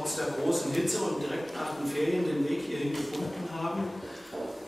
trotz der großen Hitze und direkt nach den Ferien den Weg hierhin gefunden haben,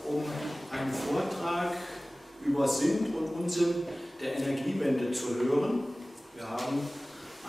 um einen Vortrag über Sinn und Unsinn der Energiewende zu hören. Wir haben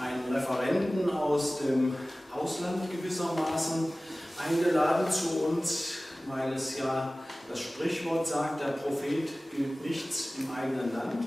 einen Referenten aus dem Ausland gewissermaßen eingeladen zu uns, weil es ja das Sprichwort sagt, der Prophet gilt nichts im eigenen Land.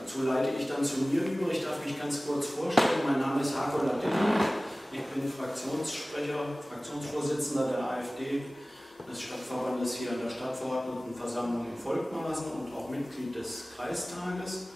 Dazu leite ich dann zu mir über. Ich darf mich ganz kurz vorstellen. Mein Name ist Hako Ladin. Ich bin Fraktionssprecher, Fraktionsvorsitzender der AfD des Stadtverbandes hier in der Stadtverordnetenversammlung in Volkmaßen und auch Mitglied des Kreistages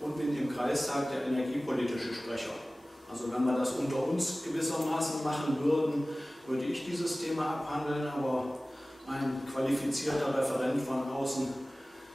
und bin im Kreistag der energiepolitische Sprecher. Also wenn wir das unter uns gewissermaßen machen würden, würde ich dieses Thema abhandeln, aber ein qualifizierter Referent von außen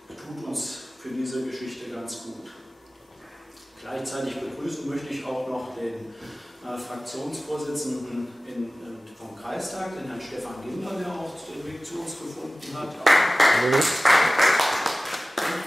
tut uns für diese Geschichte ganz gut. Gleichzeitig begrüßen möchte ich auch noch den Fraktionsvorsitzenden in, äh, vom Kreistag, den Herrn Stefan Gindler, der auch den Weg zu uns gefunden hat. Und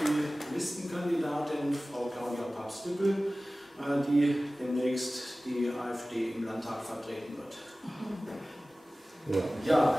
die Listenkandidatin Frau Claudia Papst-Düppel, äh, die demnächst die AfD im Landtag vertreten wird. Ja, ja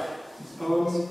ähm,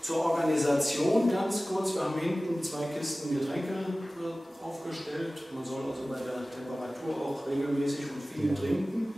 zur Organisation ganz kurz. Wir haben hinten zwei Kisten Getränke äh, aufgestellt. Man soll also bei der Temperatur auch regelmäßig und viel trinken.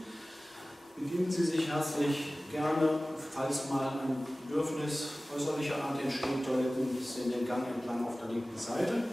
Bedienen Sie sich herzlich gerne, falls mal ein Bedürfnis äußerlicher Art entsteht, Toiletten sind den Gang entlang auf der linken Seite.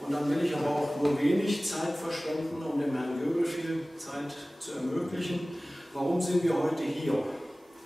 Und dann will ich aber auch nur wenig Zeit verschwenden, um dem Herrn Göbel viel Zeit zu ermöglichen. Warum sind wir heute hier?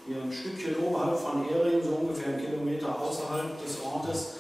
hier ein Stückchen oberhalb von Ehring, so ungefähr einen Kilometer außerhalb des Ortes,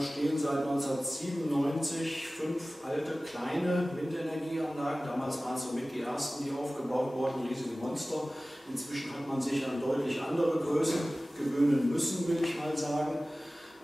stehen seit 1997 fünf alte kleine Windenergieanlagen. Damals waren es somit die ersten, die aufgebaut wurden, riesige Monster. Inzwischen hat man sich an deutlich andere Größen gewöhnen müssen, will ich mal sagen.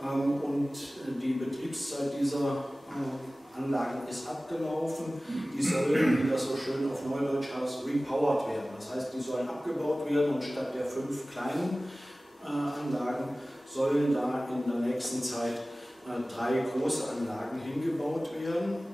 Ähm, und die Betriebszeit dieser äh, Anlagen ist abgelaufen. Die sollen, wie das so schön auf Neudeutsch heißt, repowered werden. Das heißt, die sollen abgebaut werden und statt der fünf kleinen äh, Anlagen sollen da in der nächsten Zeit drei große Anlagen hingebaut werden.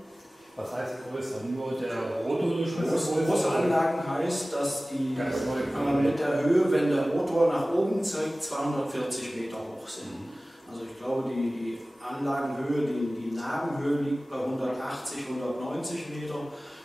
Was heißt größer? Nur der Rotor große, große Anlagen heißt, dass die äh, mit der Höhe, wenn der Rotor nach oben zeigt, 240 Meter hoch sind. Mhm. Also ich glaube, die, die Anlagenhöhe, die, die Nabenhöhe liegt bei 180, 190 Meter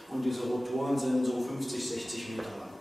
und diese Rotoren sind so 50, 60 Meter lang.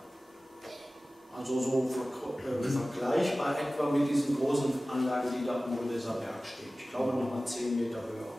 Also so äh, vergleichbar etwa mit diesen großen Anlagen, die da am Modeser Berg stehen. Ich glaube nochmal 10 Meter höher.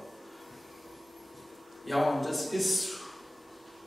Ja, und das ist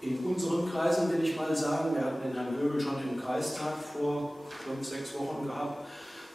in unseren Kreisen, will ich mal sagen, wir hatten den Herrn Höbel schon im Kreistag vor fünf, sechs Wochen gehabt,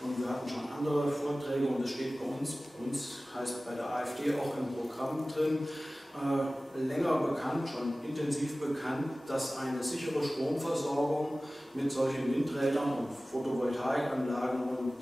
und wir hatten schon andere Vorträge und es steht bei uns, uns heißt bei der AfD auch im Programm drin, äh, länger bekannt, schon intensiv bekannt, dass eine sichere Stromversorgung mit solchen Windrädern und Photovoltaikanlagen und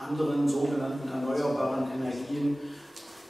anderen sogenannten erneuerbaren Energien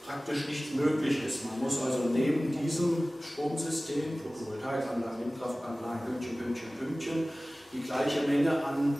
praktisch nicht möglich ist. Man muss also neben diesem Stromsystem, Photovoltaikanlagen, Windkraftanlagen, Pünktchen, Pünktchen, Pünktchen, die gleiche Menge an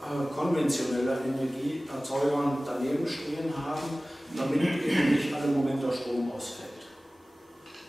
äh, konventionelle Energieerzeugern daneben stehen haben, damit eben nicht alle Moment der Strom ausfällt.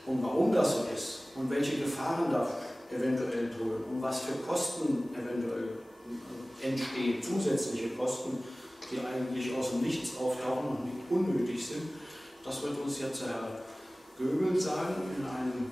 Und warum das so ist und welche Gefahren da eventuell drohen und was für Kosten eventuell äh, entstehen, zusätzliche Kosten, die eigentlich aus dem Nichts auftauchen und nicht unnötig sind, das wird uns jetzt Herr Göbel sagen in einem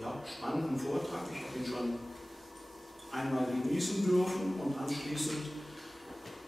ja, spannenden Vortrag. Ich habe ihn schon einmal genießen dürfen und anschließend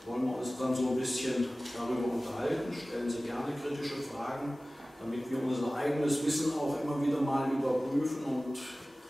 wollen wir uns dann so ein bisschen darüber unterhalten. Stellen Sie gerne kritische Fragen, damit wir unser eigenes Wissen auch immer wieder mal überprüfen und,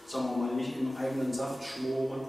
sagen wir mal, nicht im eigenen Saft schmoren.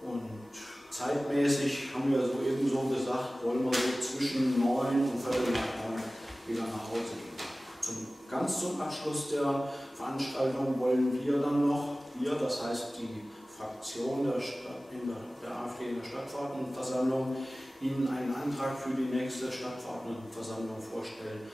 Und zeitmäßig haben wir soeben so gesagt, wollen wir so zwischen neun und viertel nach neun wieder nach Hause gehen. Zum, ganz zum Abschluss der Veranstaltung wollen wir dann noch, wir, das heißt die Fraktion der, Stadt, der, der AfD in der Stadtverordnetenversammlung Ihnen einen Antrag für die nächste Stadtverordnetenversammlung vorstellen,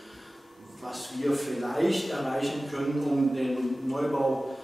was wir vielleicht erreichen können, um den Neubau,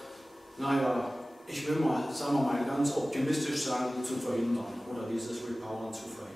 naja, ich will mal, sagen wir mal, ganz optimistisch sagen, zu verhindern oder dieses Repowern zu verhindern.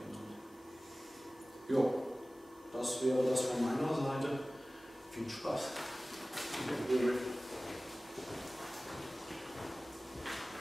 Jo, das wäre das von meiner Seite. Viel Spaß.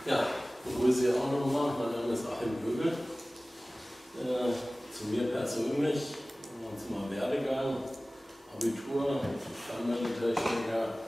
Ja, begrüße Sie auch nochmal. Mein Name ist Achim Bögel. Äh, zu mir persönlich, zu meinem Werdegang, Abitur, Fernmeldetechniker,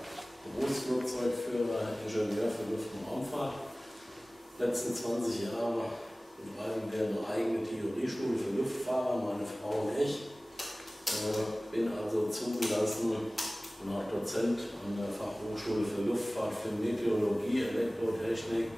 Berufsflugzeugführer, Ingenieur für Luft- und Raumfahrt. Letzten 20 Jahre betreiben wir eine eigene Theorieschule für Luftfahrer, meine Frau und ich. Äh, bin also zugelassen und auch Dozent an der Fachhochschule für Luftfahrt, für Meteorologie, Elektrotechnik,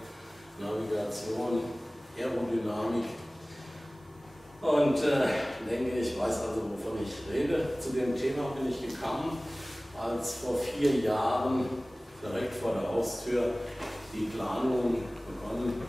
Navigation, Aerodynamik. Und äh, denke, ich weiß also, wovon ich rede. Zu dem Thema bin ich gekommen, als vor vier Jahren direkt vor der Haustür die Planung begonnen,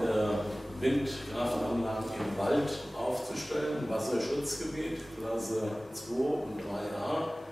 äh, Windkraftanlagen im Wald aufzustellen, Wasserschutzgebiet, Klasse 2 und 3a.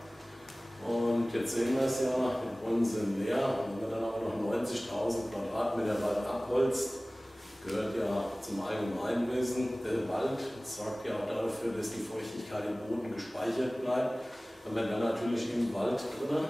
Und jetzt sehen wir es ja, die Brunnen sind leer und wenn man dann auch noch 90.000 Quadratmeter Wald abholzt, gehört ja zum Allgemeinwesen. Der Wald sorgt ja auch dafür, dass die Feuchtigkeit im Boden gespeichert bleibt. Wenn man dann natürlich im Wald drin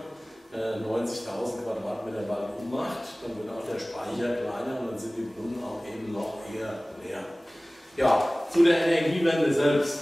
90.000 äh, Quadratmeter Wald ummacht, dann wird auch der Speicher kleiner und dann sind die Brunnen auch eben noch eher leer. Ja, zu der Energiewende selbst.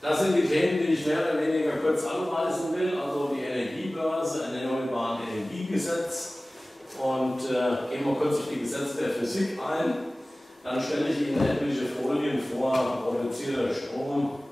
Das sind die Themen, die ich mehr oder weniger kurz anreißen will. Also die Energiebörse, ein erneuerbaren Energiegesetz. Und äh, gehen wir kurz auf die Gesetze der Physik ein. Dann stelle ich Ihnen etliche Folien vor, produzierter Strom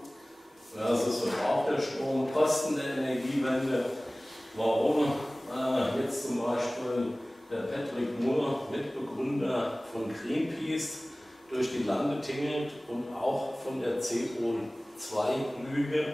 versus verbrauchter Strom, Kosten der Energiewende, warum äh, jetzt zum Beispiel der Patrick Moore, Mitbegründer von Greenpeace, durch die Lande tingelt und auch von der CO zwei Lüge äh,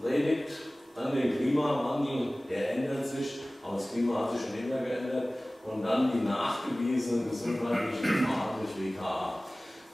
predigt, dann den Klimawandel, der ändert sich, aber das Klima hat sich schon immer geändert, und dann die nachgewiesenen gesundheitlichen Gefahren durch WKA.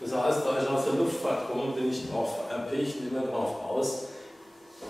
Das heißt, da ich aus der Luftfahrt komme, bin ich darauf erpicht, immer darauf aus,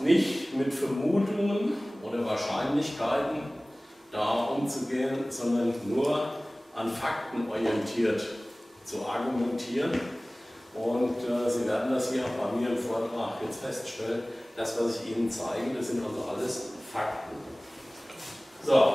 nicht mit Vermutungen oder Wahrscheinlichkeiten da umzugehen, sondern nur an Fakten orientiert zu argumentieren und äh, Sie werden das hier auch bei mir im Vortrag jetzt feststellen. Das, was ich Ihnen zeige, das sind also alles Fakten. So,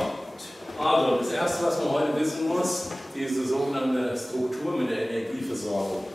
also das Erste, was man heute wissen muss, diese sogenannte Struktur mit der Energieversorgung.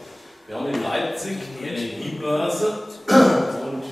Wir haben in Leipzig die Energiebörse und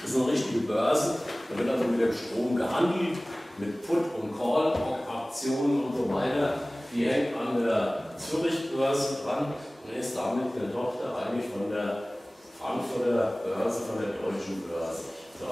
das ist eine richtige Börse. Da wird also mit dem Strom gehandelt, mit Put und Call, Optionen und so weiter. Die hängt an der Zürich-Börse dran und ist damit eine Tochter eigentlich von der Frankfurter Börse, von der deutschen Börse. So.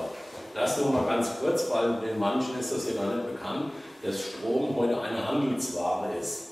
Das nur mal ganz kurz, weil den manchen ist das ja gar nicht bekannt, dass Strom heute eine Handelsware ist.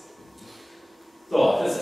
So, das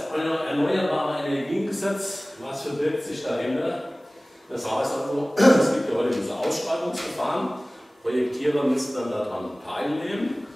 Erneuerbare Energiengesetz, was verbirgt sich dahinter? Das heißt also, es gibt ja heute diese Ausschreibungsverfahren. Projektierer müssen dann daran teilnehmen,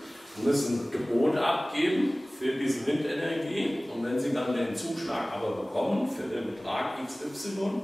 müssen Gebote abgeben für diese Windenergie und wenn Sie dann den Zuschlag aber bekommen für den Betrag XY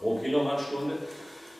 pro Kilowattstunde,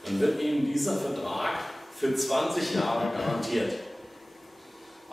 dann wird Ihnen dieser Vertrag für 20 Jahre garantiert.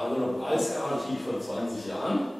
Also eine Preisgarantie von 20 Jahren.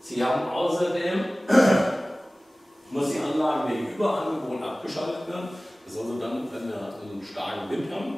Sie haben außerdem, muss die Anlage wegen Überangebot abgeschaltet werden. Das ist also dann, wenn wir einen starken Wind haben,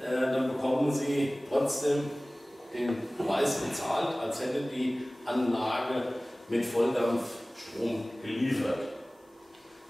äh, dann bekommen Sie trotzdem den Preis bezahlt, als hätte die Anlage mit Volldampfstrom geliefert.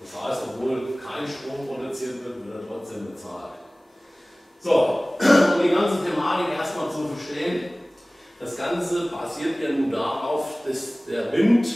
Das heißt, obwohl kein Strom produziert wird, wird er trotzdem bezahlt. So, um die ganze Thematik erstmal zu verstehen, das Ganze basiert ja nun darauf, dass der Wind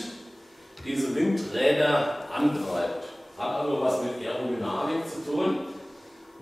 diese Windräder antreibt. Hat also was mit Aerodynamik zu tun.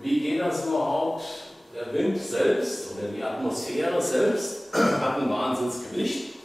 Wie geht das überhaupt? Der Wind selbst oder die Atmosphäre selbst hat ein Wahnsinnsgewicht,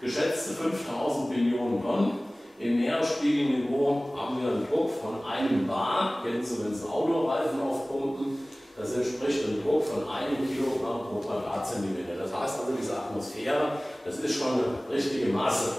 geschätzte 5000 Billionen Tonnen. Im Meeresspiegelniveau haben wir einen Druck von einem Bar, kennen Sie, wenn Sie Autoreifen aufpumpen, das entspricht einem Druck von einem Kilogramm pro Quadratzentimeter. Das heißt also, diese Atmosphäre, das ist schon eine richtige Masse.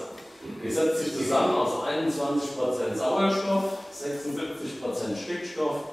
Die setzt sich zusammen aus 21% Sauerstoff, 76% Stickstoff,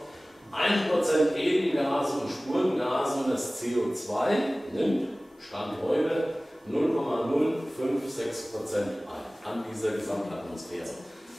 1% Edelgase und Spurengase und das CO2 nimmt Stand heute 0,056% ein an dieser Gesamtatmosphäre.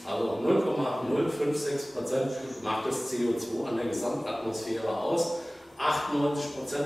Also 0,056% macht das CO2 an der Gesamtatmosphäre aus. 98%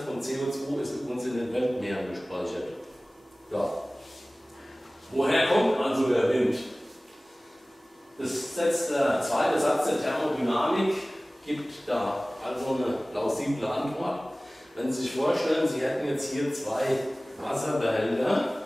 von CO2 ist übrigens in den Weltmeeren gespeichert. Ja. Woher kommt also der Wind? Das setzt der zweite Satz der Thermodynamik gibt da also eine plausible Antwort. Wenn Sie sich vorstellen, Sie hätten jetzt hier zwei Wasserbehälter,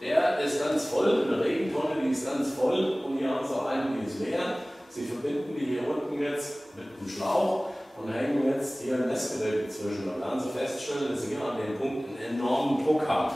der ist ganz voll, eine Regentonne, die ist ganz voll und hier haben Sie einen, die ist leer. Sie verbinden die hier unten jetzt mit einem Schlauch und hängen jetzt hier ein Messgerät dazwischen. Dann werden Sie feststellen, dass Sie hier an den Punkten enormen Druck haben.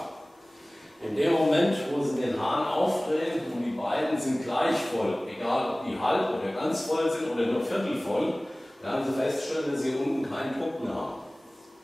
In dem Moment, wo Sie den Hahn aufdrehen und die beiden sind gleich voll, egal ob die halb oder ganz voll sind oder nur viertel voll, werden Sie feststellen, dass Sie hier unten keinen Druck mehr haben.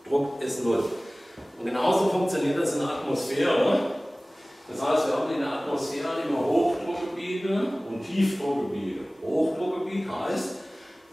Druck ist null. Und genauso funktioniert das in der Atmosphäre. Das heißt, wir haben in der Atmosphäre immer Hochdruckgebiete und Tiefdruckgebiete. Hochdruckgebiet heißt,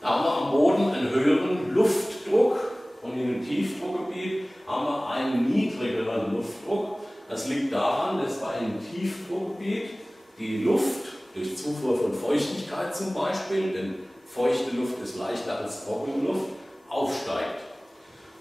haben wir am Boden einen höheren Luftdruck und in dem Tiefdruckgebiet haben wir einen niedrigeren Luftdruck. Das liegt daran, dass bei einem Tiefdruckgebiet die Luft durch Zufuhr von Feuchtigkeit zum Beispiel, denn feuchte Luft ist leichter als trockene Luft, aufsteigt.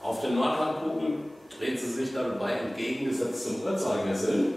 Auf der Nordhalbkugel dreht sie sich dann bei entgegengesetzt zum Uhrzeigersinn.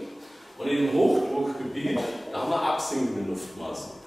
Und in dem Hochdruckgebiet, da haben wir absinkende Luftmassen.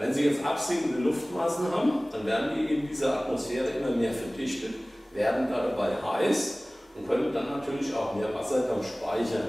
Wenn Sie jetzt absinkende Luftmassen haben, dann werden die in dieser Atmosphäre immer mehr verdichtet, werden dabei heiß und können dann natürlich auch mehr Wasserdampf speichern.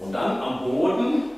Und dann am Boden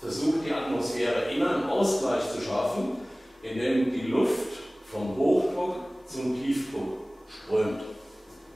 versucht die Atmosphäre immer einen Ausgleich zu schaffen, indem die Luft vom Hochdruck zum Tiefdruck strömt.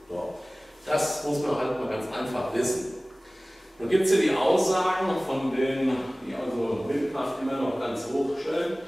So. Das muss man halt mal ganz einfach wissen. Nun gibt es hier die Aussagen von denen, die also Windkraft immer noch ganz hoch stellen.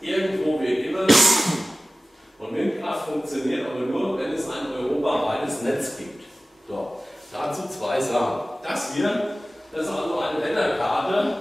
Irgendwo wird immer und Windkraft funktioniert aber nur, wenn es ein europaweites Netz gibt. So. Dazu zwei Sachen. Das hier das ist also eine Wetterkarte.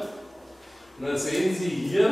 Und dann sehen Sie hier,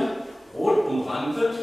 rot umrandet,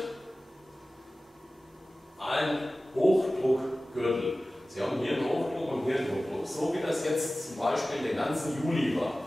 ein Hochdruckgürtel. Sie haben hier einen Hochdruck und hier einen Hochdruck. So wie das jetzt zum Beispiel den ganzen Juli war.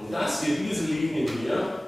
Und das hier, diese Linien hier,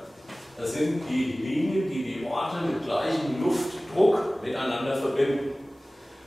das sind die Linien, die die Orte mit gleichem Luftdruck miteinander verbinden.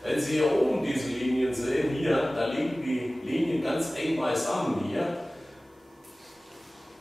Wenn Sie hier oben diese Linien sehen, hier, da liegen die Linien ganz eng beisammen hier.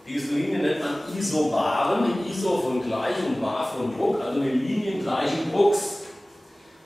Diese Linie nennt man Isobaren, Iso von gleich und Bar von Druck, also eine Linie gleichen Drucks.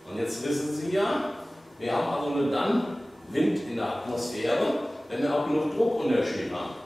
Und jetzt wissen Sie ja, wir haben also nur dann Wind in der Atmosphäre, wenn wir auch genug Druckunterschied haben.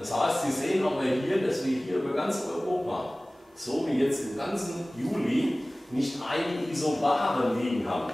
Das heißt, Sie sehen aber hier, dass wir hier über ganz Europa, so wie jetzt im ganzen Juli, nicht eine Isobare liegen haben.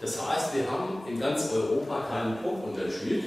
Das heißt, wir haben in ganz Europa keinen Druckunterschied.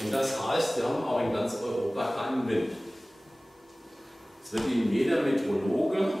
Und das heißt, wir haben auch in ganz Europa keinen Wind. Das wird Ihnen jeder Meteorologe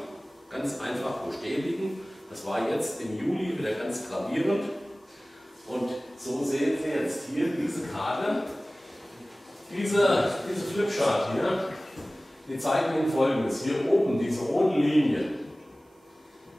ganz einfach bestätigen. Das war jetzt im Juli wieder ganz gravierend. Und so sehen Sie jetzt hier diese Karte. Diese, diese Flipchart hier, die zeigen Ihnen folgendes. Hier oben, diese roten Linien,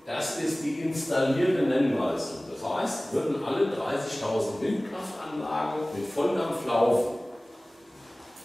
das ist die installierte Nennleistung. Das heißt, würden alle 30.000 Windkraftanlagen mit Volldampf laufen,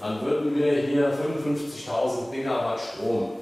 dann würden wir hier 55.000 Megawatt Strom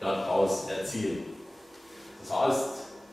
daraus erzielen. Das heißt,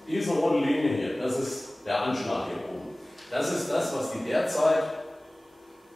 diese rote Linie hier, das ist der Anschlag hier oben. Das ist das, was die derzeit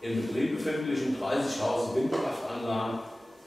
in Betrieb befindlichen 30.000 Windkraftanlagen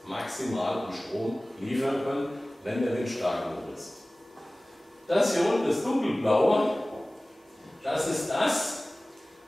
maximal an Strom liefern können, wenn der Wind stark genug ist. Das hier unten ist dunkelblaue. Das ist das,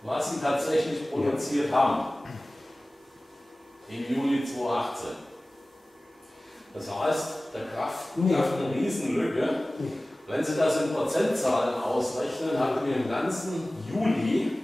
was sie tatsächlich produziert haben. Im Juli 2018. Das heißt, der Kraft hat eine Riesenlücke. Wenn Sie das in Prozentzahlen ausrechnen, hatten wir im ganzen Juli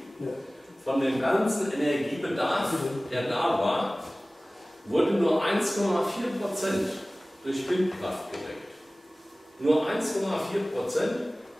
von dem ganzen Energiebedarf, der da war, wurde nur 1,4 Prozent durch Windkraft gedeckt. Nur 1,4 Prozent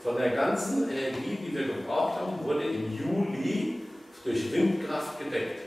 von der ganzen Energie, die wir gebraucht haben, wurde im Juli durch Windkraft gedeckt.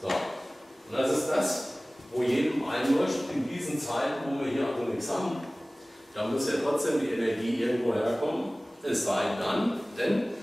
So, und das ist das, wo jedem einleuchtet, in diesen Zeiten, wo wir hier auch nichts haben, da muss ja trotzdem die Energie irgendwo herkommen, es sei dann, denn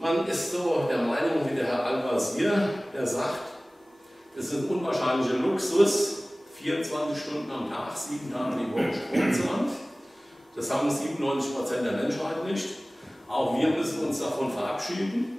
man ist so der Meinung wie der Herr Al-Wazir, der sagt, es ist ein unwahrscheinlicher Luxus, 24 Stunden am Tag, sieben Tage die Woche Strom zu haben. Das haben 97% der Menschheit nicht. Auch wir müssen uns davon verabschieden.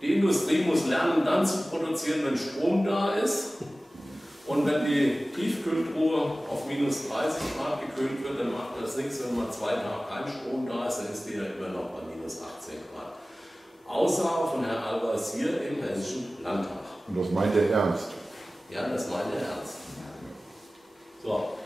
Die Industrie muss lernen, dann zu produzieren, wenn Strom da ist. Und wenn die Tiefkühltruhe auf minus 30 Grad gekühlt wird, dann macht das nichts, wenn mal zwei Tage kein Strom da ist, dann ist die ja immer noch bei minus 18 Grad. Aussage von Herrn Al-Wazir im Hessischen Landtag. Und das meint er ernst. Ja, das meine er ernst. So.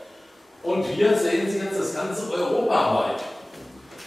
Und hier sehen Sie jetzt das ganze europaweit.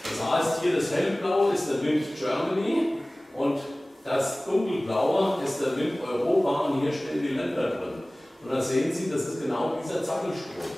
Das heißt, hier das hellblaue ist der Wind Germany und das dunkelblaue ist der Wind Europa und hier stehen die Länder drin. Und da sehen Sie, das ist genau dieser Zackelstrom.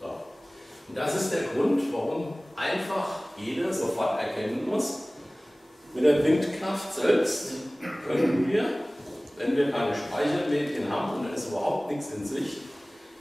So. Und das ist der Grund, warum einfach jeder sofort erkennen muss, mit der Windkraft selbst können wir, wenn wir keine Speichermedien haben und da ist überhaupt nichts in Sicht,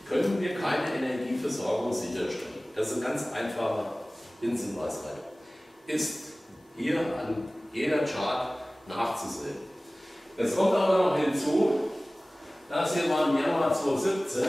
können wir keine Energieversorgung sicherstellen. Das ist eine ganz einfache Binsenweisheit. Ist hier an jeder Chart nachzusehen. Es kommt aber noch hinzu, das hier war im Januar 2017,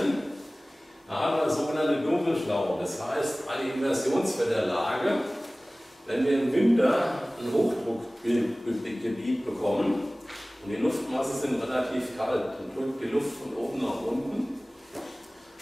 da haben wir eine sogenannte Dunkelflaue, das heißt eine Inversionswetterlage. Wenn wir im Winter ein Hochdruckgebiet bekommen und die Luftmasse sind relativ kalt, dann drückt die Luft von oben nach unten.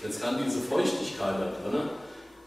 Jetzt kann diese Feuchtigkeit da drin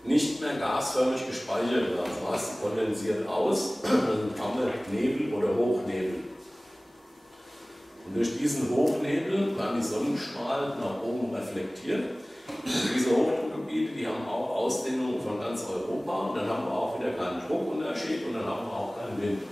nicht mehr gasförmig gespeichert werden. Das heißt, sie kondensiert aus, dann haben wir Nebel oder Hochnebel. Und durch diesen Hochnebel werden die Sonnenstrahlen nach oben reflektiert. Diese Hochdruckgebiete, die haben auch Ausdehnungen von ganz Europa und dann haben wir auch wieder keinen Druckunterschied und dann haben wir auch keinen Wind.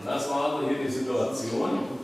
Und das war also hier die Situation.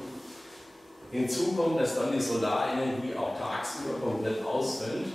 Hinzu kommt, dass dann die Solarenergie auch tagsüber komplett ausfällt.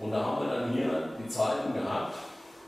Und da haben wir dann hier die Zeiten gehabt,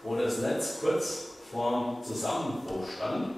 wo das Netz kurz vorm Zusammenbruch stand,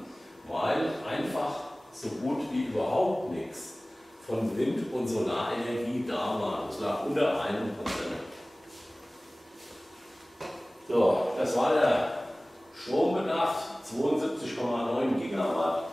weil einfach so gut wie überhaupt nichts von Wind- und Solarenergie da war. Das lag unter einem Prozent. So, das war der Strombedarf, 72,9 Gigawatt.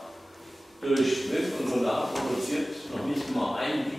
Durch Wind und Solar produziert noch nicht mal ein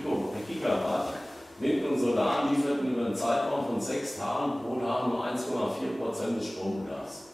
Gigawatt. Wind und Solar lieferten über einen Zeitraum von sechs Tagen pro Tag nur 1,4 Prozent des Strombedarfs.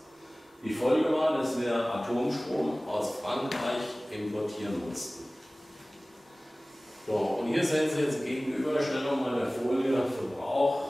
Die Folge war, dass wir Atomstrom aus Frankreich importieren mussten. So, und hier sehen Sie jetzt Gegenüberstellung meiner Folie Verbrauch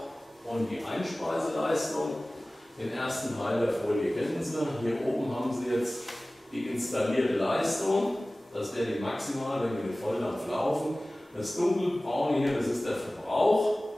und die Einspeiseleistung. Den ersten Teil der Folie kennen Sie. Hier oben haben Sie jetzt die installierte Leistung. Das wäre die maximal, wenn wir Volldampf laufen. Das dunkelbraune hier, das ist der Verbrauch.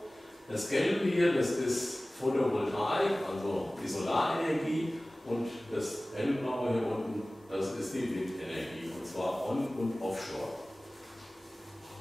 Das gelbe hier, das ist Photovoltaik, also die Solarenergie. Und das hellblaue hier unten, das ist die Windenergie, und zwar on- und offshore.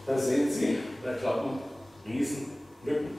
Da sehen Sie, da klappen Riesenlücken.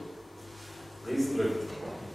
Riesenlücken.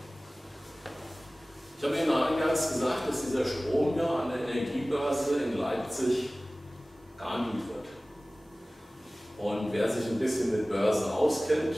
Ich habe Ihnen eingangs gesagt, dass dieser Strom ja an der Energiebörse in Leipzig gehandelt wird. Und wer sich ein bisschen mit Börse auskennt,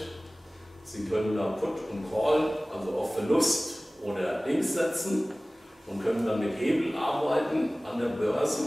Sie können da Put und Call, also auf Verlust oder links setzen und können dann mit Hebel arbeiten an der Börse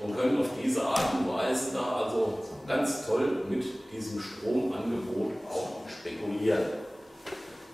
und können auf diese Art und Weise da also ganz toll mit diesem Stromangebot auch spekulieren.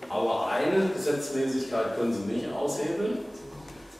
Aber eine Gesetzmäßigkeit können Sie nicht aushebeln,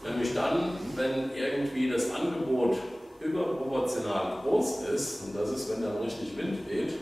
nämlich dann, wenn irgendwie das Angebot überproportional groß ist, und das ist, wenn dann richtig Wind weht,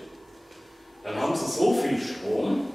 dann haben Sie so viel Strom,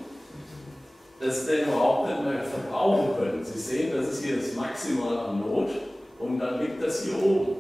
dass Sie den überhaupt nicht mehr verbrauchen können. Sie sehen, das ist hier das Maximal an Not und dann liegt das hier oben.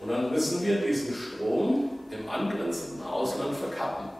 Und dann müssen wir diesen Strom im angrenzenden Ausland verkappen.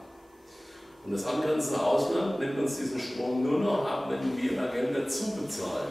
Und das angrenzende Ausland nimmt uns diesen Strom nur noch ab, wenn wir da Geld dazu bezahlen.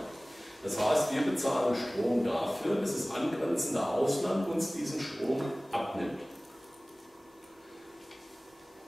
Das heißt, wir bezahlen Strom dafür, dass das angrenzende Ausland uns diesen Strom abnimmt.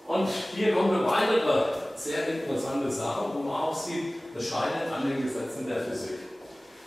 Und hier kommt eine weitere sehr interessante Sache, wo man auch sieht, das scheitert an den Gesetzen der Physik.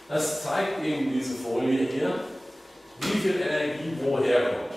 Das zeigt eben diese Folie hier, wie viel Energie woher kommt.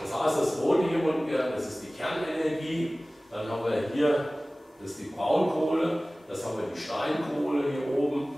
Das heißt, das rote hier unten, das ist die Kernenergie, dann haben wir hier, das ist die Braunkohle, das haben wir die Steinkohle hier oben,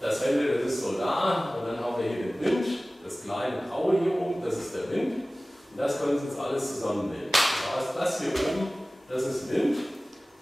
das helle, das ist Solar und dann haben wir hier den Wind, das kleine Graue hier oben, das ist der Wind und das können Sie jetzt alles zusammennehmen. Das heißt, das hier oben, das ist Wind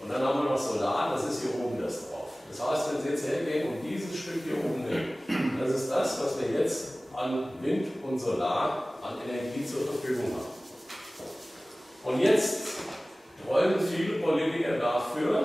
und dann haben wir noch Solar, das ist hier oben das drauf. Das heißt, wenn Sie jetzt hergehen und dieses Stück hier oben nehmen, das ist das, was wir jetzt an Wind und Solar an Energie zur Verfügung haben. Und jetzt träumen viele Politiker dafür,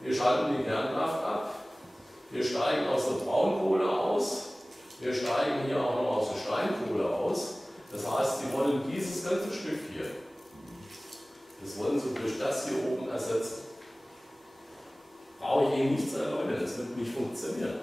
wir schalten die Kernkraft ab, wir steigen aus der Braunkohle aus, wir steigen hier auch noch aus der Steinkohle aus. Das heißt, sie wollen dieses ganze Stück hier, das wollen sie durch das hier oben ersetzen. Brauche ich Ihnen nicht zu erläutern, es wird nicht funktionieren.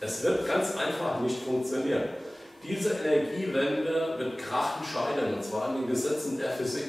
Es wird ganz einfach nicht funktionieren. Diese Energiewende wird krachend scheitern, und zwar an den Gesetzen der Physik.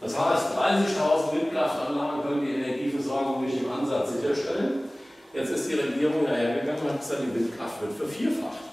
Das heißt, 30.000 Windkraftanlagen können die Energieversorgung nicht im Ansatz sicherstellen. Jetzt ist die Regierung dahergegangen und hat gesagt, die Windkraft wird vervierfacht.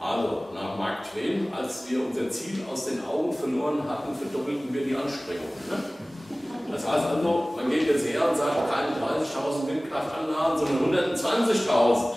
Also, nach Mark Twain, als wir unser Ziel aus den Augen verloren hatten, verdoppelten wir die Anstrengungen. Ne? Das heißt also, man geht jetzt her und sagt, keine 30.000 Windkraftanlagen, sondern 120.000.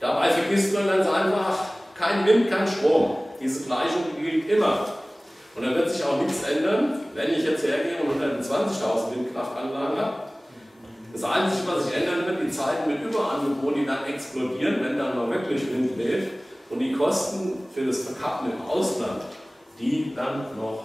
Dabei vergisst man ganz einfach, kein Wind, kein Strom. Diese Gleichung gilt immer. Und dann wird sich auch nichts ändern, wenn ich jetzt hergehe und 120.000 Windkraftanlagen habe. Das Einzige, was sich ändern wird, die Zeiten mit Überangebot, die dann explodieren, wenn dann mal wirklich Wind weht. Und die Kosten für das Verkappen im Ausland, die dann noch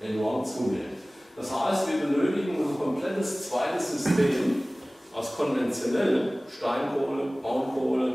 enorm zunehmen. Das heißt, wir benötigen ein komplettes zweites System aus konventionellen Steinkohle, Braunkohle,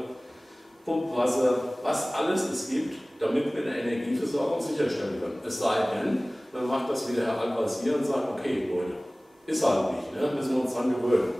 Pumpwasser, was alles es gibt, damit wir eine Energieversorgung sicherstellen können. Es sei denn, man macht das wieder Al-Wazir und sagt, okay Leute, ist halt nicht, ne? müssen wir uns dran gewöhnen.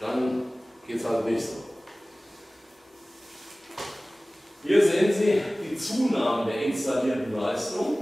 Dann geht es halt nicht so. Hier sehen Sie die Zunahme der installierten Leistung.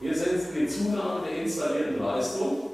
Hier sehen Sie die Zunahme der installierten Leistung.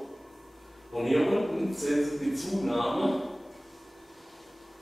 Und hier unten sehen Sie die Zunahme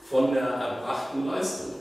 von der erbrachten Leistung.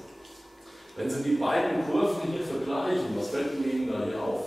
Wenn Sie die beiden Kurven hier vergleichen, was fällt Ihnen da hier auf?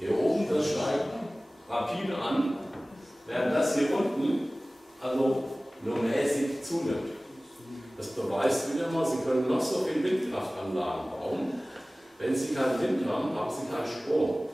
Hier oben, das steigt rapide an, während das hier unten also nur mäßig zunimmt. Das beweist wieder mal, Sie können noch so viele Windkraftanlagen bauen. Wenn Sie keinen Wind haben, haben Sie keinen Strom.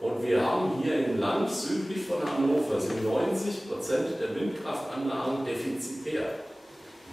Und wir haben hier im Land südlich von Hannover sind 90% der Windkraftanlagen defizitär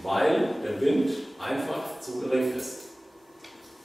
weil der Wind einfach zu gering ist.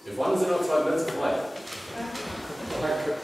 Hier vorne sind noch zwei Plätze frei. Danke.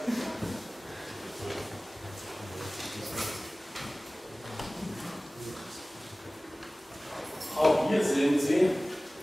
Auch hier sehen Sie,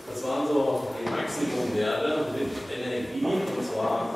das waren so die Maximumwerte mit Energie, und zwar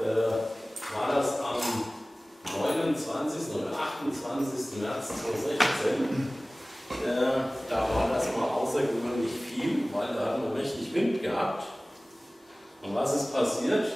äh, war das am 29. oder 28. März 2016 äh, da war das mal außergewöhnlich viel, weil da hatten wir richtig Wind gehabt. Und was ist passiert?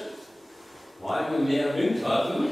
Weil wir mehr Wind hatten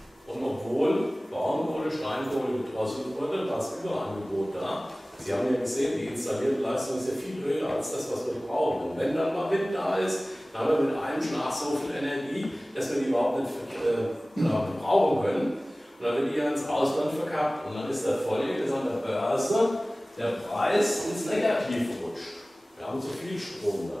und obwohl Braunkohle, Steinkohle gedrosselt wurde, war es Überangebot da. Sie haben ja gesehen, die installierte Leistung ist ja viel höher als das, was wir brauchen. Und wenn dann mal Wind da ist, dann haben wir mit einem Schlag so viel Energie, dass wir die überhaupt nicht äh, brauchen können. Und dann wird die ins Ausland verkauft. Und dann ist der Folge, dass an der Börse der Preis ins Negativ rutscht. Wir haben zu viel Strom da,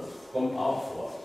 kommt auch vor.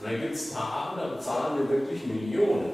Und dann gibt es Tage, da bezahlen wir wirklich Millionen,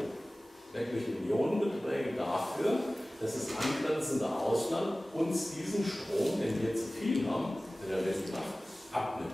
wirklich Millionenbeträge dafür, dass das angrenzende Ausland uns diesen Strom, den wir zu viel haben, in der Windkraft, abnimmt.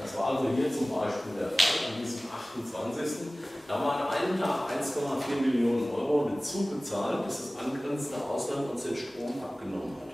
Das war also hier zum Beispiel der Fall an diesem 28. Da waren einen Tag 1,4 Millionen Euro dazu bezahlt, dass das angrenzende Ausland uns den Strom abgenommen hat.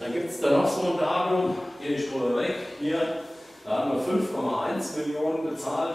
Dann gibt es da noch so ein Datum, gehe ich drüber weg, hier, da haben wir 5,1 Millionen bezahlt.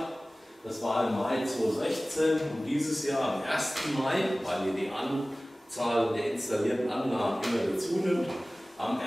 Das war im Mai 2016 und dieses Jahr am 1. Mai, weil hier die Anzahl der installierten Anlagen immer zunimmt, am 1.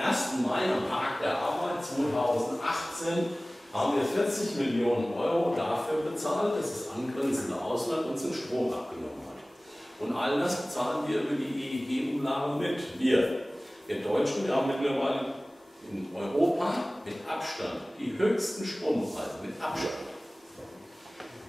Mai, am Tag der Arbeit 2018, haben wir 40 Millionen Euro dafür bezahlt, dass das angrenzende Ausland uns den Strom abgenommen hat. Und all das bezahlen wir über die EEG-Umlage mit. Wir, wir Deutschen, wir haben mittlerweile in Europa mit Abstand die höchsten Strompreise, mit Abstand.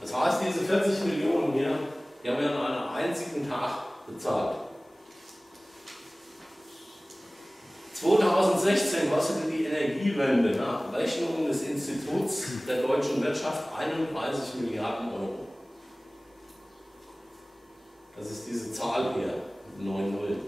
Das heißt, diese 40 Millionen hier, die haben wir an einem einzigen Tag bezahlt. 2016 kostete die Energiewende nach Berechnungen des Instituts der deutschen Wirtschaft 31 Milliarden Euro. Das ist diese Zahl hier, 9 Nullen.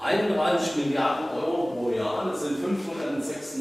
31 Milliarden Euro pro Jahr, das sind 596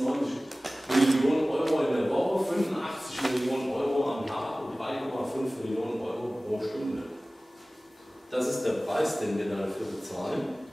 Millionen Euro in der Woche, 85 Millionen Euro am Tag und 3,5 Millionen Euro pro Stunde. Das ist der Preis, den wir dafür bezahlen.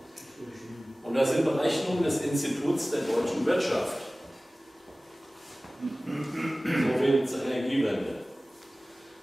Und das sind Berechnungen des Instituts der deutschen Wirtschaft. So viel zur Energiewende.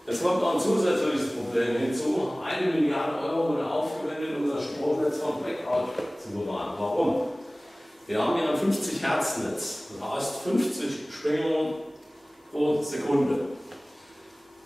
Es kommt noch ein zusätzliches Problem hinzu. Eine Milliarde Euro wurde aufgewendet, um das Stromnetz vom Blackout zu bewahren. Warum? Wir haben hier ein 50 Hertz Netz, das heißt 50 Schwingungen pro Sekunde.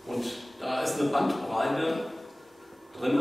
Und da ist eine Bandbreite drin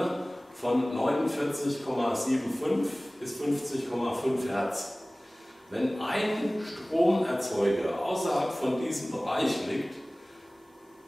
von 49,75 bis 50,5 Hertz. Wenn ein Stromerzeuger außerhalb von diesem Bereich liegt,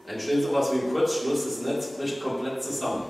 entsteht sowas wie ein Kurzschluss, das Netz bricht komplett zusammen.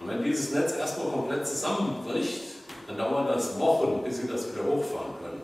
Und wenn dieses Netz erstmal komplett zusammenbricht, dann dauert das Wochen, bis Sie das wieder hochfahren können.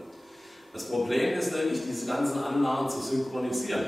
Das Problem ist nämlich, diese ganzen Anlagen zu synchronisieren.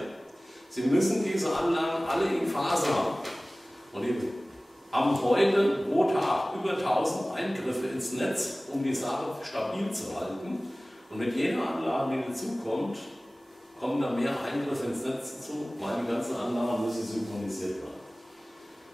Sie müssen diese Anlagen alle in Phase haben. Und die haben heute pro Tag über 1000 Eingriffe ins Netz, um die Sache stabil zu halten. Und mit jeder Anlage, die dazukommt, kommen da mehr Eingriffe ins Netz dazu, weil die ganzen Anlagen müssen synchronisiert werden.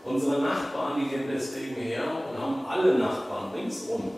Unsere Nachbarn, die gehen deswegen her und haben alle Nachbarn ringsum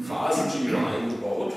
Phasenschieber eingebaut.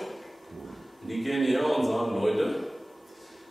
Und die gehen her und sagen, Leute,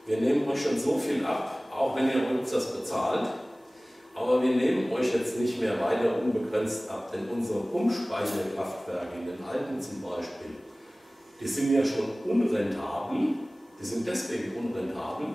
wir nehmen euch schon so viel ab, auch wenn ihr uns das bezahlt, aber wir nehmen euch jetzt nicht mehr weiter unbegrenzt ab, denn unsere Umspeicherkraftwerke, in den Alpen zum Beispiel, die sind ja schon unrentabel. Die sind deswegen unrentabel,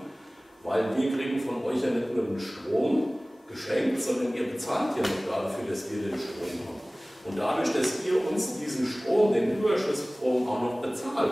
weil wir kriegen von euch ja nicht nur den Strom geschenkt, sondern ihr bezahlt ja noch dafür, dass wir den Strom haben. Und dadurch, dass ihr uns diesen Strom, den Überschussstrom auch noch bezahlt,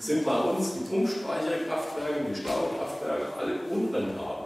sind bei uns die Pumpspeicherkraftwerke, die Staukraftwerke alle unrentabel.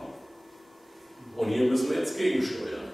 Und hier müssen wir jetzt gegensteuern.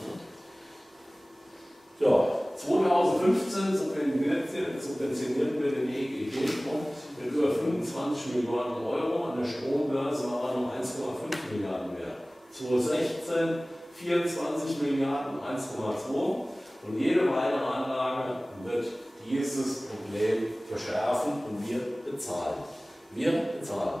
Ja, 2015 subventionierten wir den EEG-Strom mit über 25 Milliarden Euro. An der Strombörse war er noch 1,5 Milliarden mehr. 2016 24 Milliarden, 1,2. Und jede weitere Anlage wird dieses Problem verschärfen und wir bezahlen. Wir bezahlen.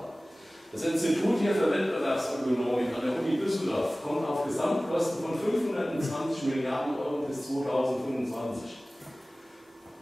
Das Institut hier für Wettbewerbsökonomik an der Uni Düsseldorf kommt auf Gesamtkosten von 520 Milliarden Euro bis 2025.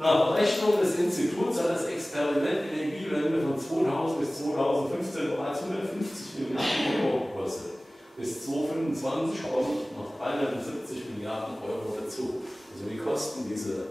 Nach Berechnung des Instituts hat das Experiment Energiewende von 2000 bis 2015 bereits 150 Milliarden Euro gekostet. Bis 2025 kommen noch 370 Milliarden Euro dazu. Also wie kosten diese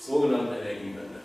sogenannte Energiewende?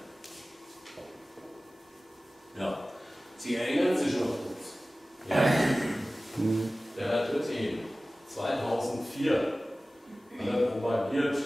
Ja, Sie erinnern sich noch Der Herr Trittin, 2004, hat er propagiert,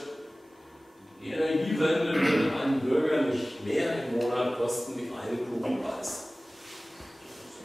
die Energiewende würde einen Bürger nicht mehr im Monat kosten wie eine Kugelpreis.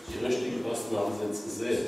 Die richtigen Kosten haben Sie jetzt gesehen.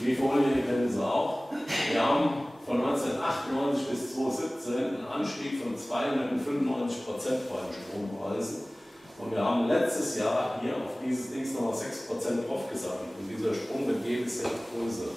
Die Folie kennen Sie auch. Wir haben von 1998 bis 2017 einen Anstieg von 295 Prozent bei den Strompreisen. Und wir haben letztes Jahr hier auf dieses Dings nochmal 6% draufgesammelt. Und dieser Sprung wird jedes Jahr größer.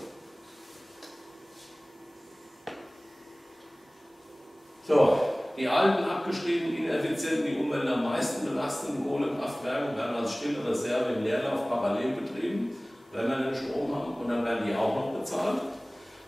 So, die alten, abgeschriebenen, ineffizienten, die Umwelt am meisten belastenden Kohlekraftwerke werden als stille Reserve im Leerlauf parallel betrieben, wenn wir den Strom haben. Und dann werden die auch noch bezahlt.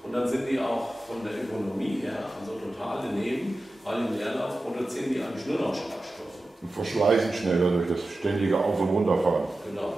Und dann sind die auch von der Ökonomie her, also total daneben, weil im Leerlauf produzieren die eigentlich nur noch Schadstoffe und verschleißen schneller durch das ständige Auf- und Runterfahren. Genau.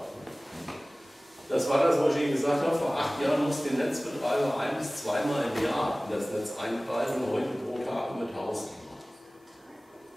Das war das, was ich Ihnen gesagt habe. Vor acht Jahren mussten die Netzbetreiber ein- bis zweimal im Jahr in das Netz einpreisen, heute pro Tag mit 1000.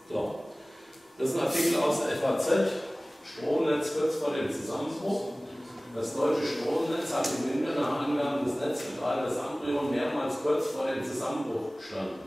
So. Das ist ein Artikel aus der FAZ, Stromnetz kurz vor dem Zusammenbruch. Das deutsche Stromnetz hat im Winter nach Angaben des Netzbetreibers Amprion mehrmals kurz vor dem Zusammenbruch gestanden.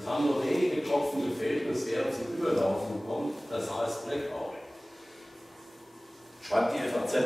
Es haben nur wenige Tropfen gefehlt und es wäre zum Überlaufen gekommen, das heißt Blackout. Schreibt die FAZ.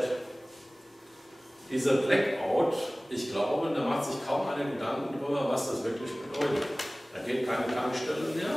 Dieser Blackout, ich glaube, da macht sich kaum einer Gedanken darüber, was das wirklich bedeutet. Da geht keine Tankstelle mehr,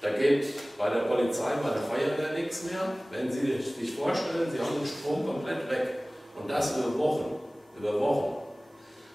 da geht bei der Polizei, bei der Feuerwehr nichts mehr. Wenn Sie sich vorstellen, Sie haben den Strom komplett weg und das über Wochen, über Wochen.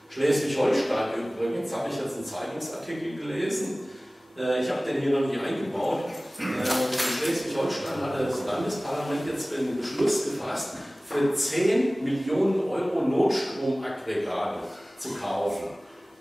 Schleswig-Holstein übrigens, habe ich jetzt einen Zeitungsartikel gelesen, äh, ich habe den hier noch nicht eingebaut. Äh, in Schleswig-Holstein hat das Landesparlament jetzt den Beschluss gefasst, für 10 Millionen Euro Notstromaggregate zu kaufen,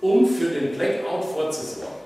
um für den Blackout vorzusorgen.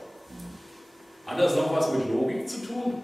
Hat das noch was mit Logik zu tun?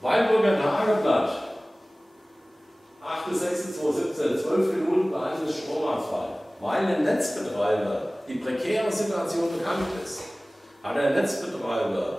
Weinburger Tageblatt, 8.6.2017, 12 Minuten bei einem Stromausfall. Weil ein Netzbetreiber die prekäre Situation bekannt ist, hat der Netzbetreiber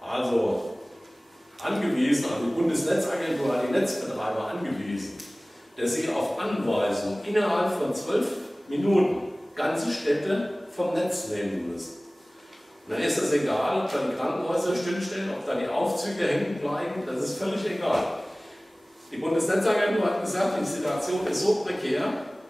also angewiesen, also die Bundesnetzagentur hat die Netzbetreiber angewiesen, dass sie auf Anweisung innerhalb von zwölf Minuten ganze Städte vom Netz nehmen müssen. Und dann ist es egal, ob da die Krankenhäuser stillstehen, ob da die Aufzüge hängen bleiben, das ist völlig egal. Die Bundesnetzagentur hat gesagt, die Situation ist so prekär,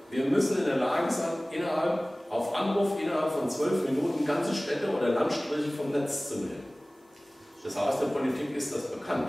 wir müssen in der Lage sein, innerhalb, auf Anruf innerhalb von zwölf Minuten ganze Städte oder Landstriche vom Netz zu nehmen. Das heißt, der Politik ist das bekannt.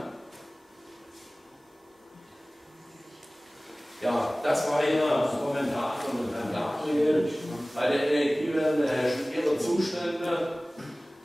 Ja, das war hier ein Kommentar von Herrn Gabriel. Bei der Energiewende herrschen ihre Zustände,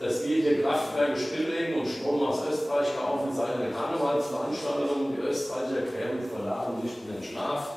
dass wir hier Kraftwerke stilllegen und Strom aus Österreich kaufen, sei eine Karnevalsveranstaltung. Die Österreicher kämen verladen nicht in den Schlaf.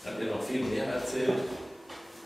Ich habe dir noch viel mehr erzählt.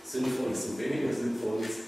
Sinnvolles und weniger Sinnvolles.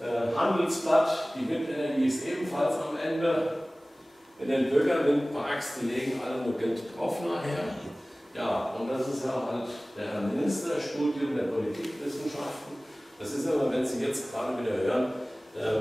Äh, Handelsblatt, die Windenergie ist ebenfalls am Ende. Wenn den Bürgerwindparks, die legen alle nur Geld drauf nachher. Ja, und das ist ja halt der Ministerstudium der Politikwissenschaften. Das ist aber, wenn Sie jetzt gerade wieder hören,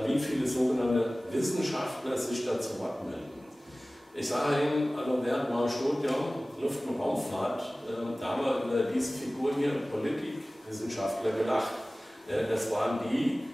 wie viele sogenannte Wissenschaftler sich dazu Wort melden. Ich sage Ihnen, also während meinem Studium Luft- und Raumfahrt, äh, da haben wir über diese Figur hier Politikwissenschaftler gedacht. Äh, das waren die,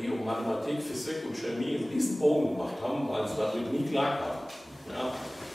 die um Mathematik, Physik und Chemie einen riesen Bogen gemacht haben, weil sie damit nie klar kamen. Ja?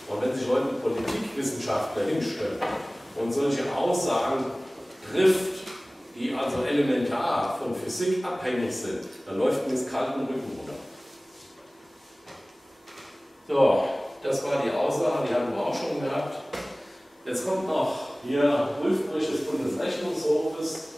Und wenn sich heute Politikwissenschaftler hinstellen und solche Aussagen trifft, die also elementar von Physik abhängig sind, dann läuft mir das kalten Rücken runter. So, das war die Aussage, die haben wir auch schon gehabt. Jetzt kommt noch hier Prüfbericht des Bundesrechnungshofes.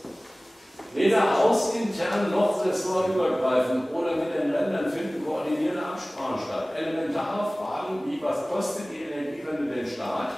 Weder hausintern noch sektorübergreifend oder mit den Ländern finden koordinierte Absprachen statt. Elementare Fragen wie, was kostet die Energiewende den Staat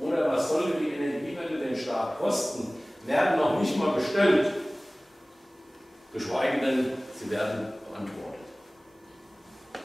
oder was sollte die Energiewende den Staat kosten, werden noch nicht mal gestellt, geschweige denn, sie werden beantwortet.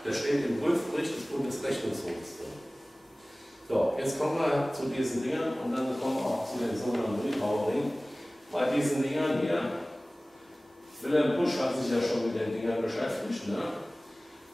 Das steht im Prüfbericht des Bundesrechnungshofs drin. So, jetzt kommen wir zu diesen Dingern und dann kommen wir auch zu den sogenannten Repowerring. Bei diesen Dingern hier Wilhelm Busch hat sich ja schon mit den Dingern beschäftigt. Ne?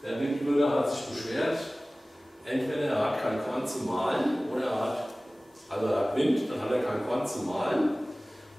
Der Windmüller hat sich beschwert, entweder er hat kein Korn zu malen oder er hat, also er hat Wind, dann hat er kein Korn zu malen,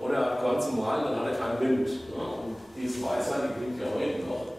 oder er hat Korn zu malen, dann hat er keinen Wind. Ne? Und diese Weisheit, die klingt ja heute noch.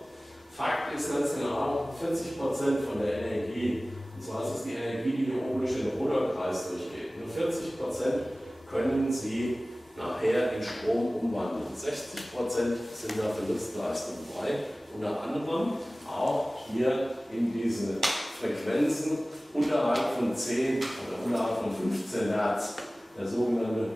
Fakt ist ganz genau, 40% von der Energie, und zwar ist es die Energie, die hier oben durch den Ruderkreis durchgeht, nur 40% können Sie nachher in Strom umwandeln. 60% sind da Verlustleistungen bei, unter anderem auch hier in diese Frequenzen unterhalb von 10 oder unterhalb von 15 Hertz, der sogenannte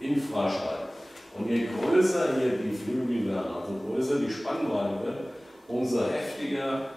Infraschall. Und je größer hier die Flügel werden, also größer die Spannweite wird, umso heftiger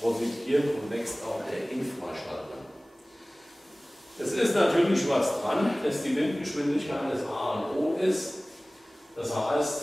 profitiert und wächst auch der Infraschall. Es ist natürlich was dran, dass die Windgeschwindigkeit das A und O ist. Das heißt,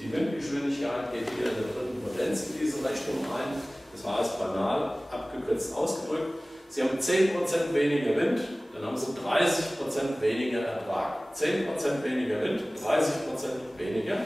die Windgeschwindigkeit geht hier in der dritten Potenz in diese Rechnung ein. Das heißt, banal abgekürzt ausgedrückt, Sie haben 10% weniger Wind, dann haben Sie 30% weniger Ertrag. 10% weniger Wind, 30% weniger.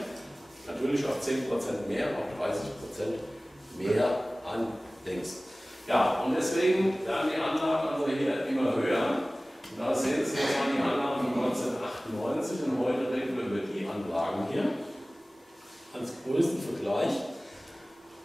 Natürlich auch 10% mehr, auch 30% mehr an Dings. Ja, und deswegen werden die Anlagen also hier immer höher. Da sehen Sie, das waren die Anlagen von 1998 und heute reden wir über die Anlagen hier. Als größten Vergleich.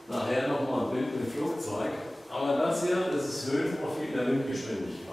Nachher nochmal ein Bild mit dem Flugzeug. Aber das hier, das ist Höhenprofil der Windgeschwindigkeit.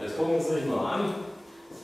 Jetzt gucken Sie sich mal an.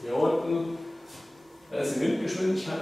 Hier unten ist die Windgeschwindigkeit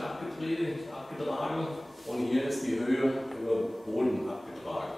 abgetragen und hier ist die Höhe über Boden abgetragen.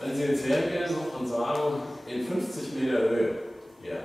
Wenn Sie jetzt hergehen und sagen, in 50 Meter Höhe, ja,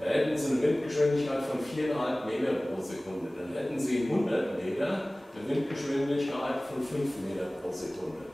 da hätten Sie eine Windgeschwindigkeit von 4,5 Meter pro Sekunde. Dann hätten Sie 100 Meter eine Windgeschwindigkeit von 5 Meter pro Sekunde.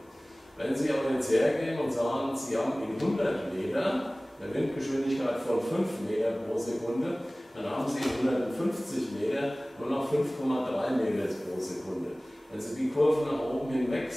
Wenn Sie aber jetzt hergehen und sagen, Sie haben in 100 Meter eine Windgeschwindigkeit von 5 Meter pro Sekunde, dann haben Sie 150 Meter nur noch 5,3 Meter pro Sekunde. Wenn Sie die Kurve nach oben hinweg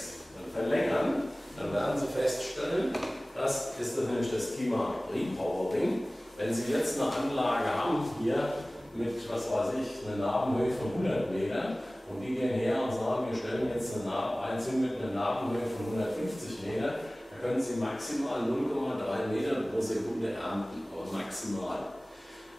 verlängern, dann werden Sie feststellen, das ist nämlich das Thema Repowering. Wenn Sie jetzt eine Anlage haben, hier mit, was weiß ich, einer Nabenhöhe von 100 Metern, und die gehen her und sagen, wir stellen jetzt eine ein, mit einer Nabenhöhe von 150 Metern, da können Sie maximal 0,3 Meter pro Sekunde ernten, aber maximal.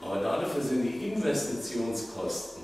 Aber dafür sind die Investitionskosten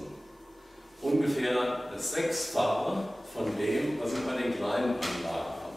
ungefähr das Sechsfache von dem, was Sie bei den kleinen Anlagen haben.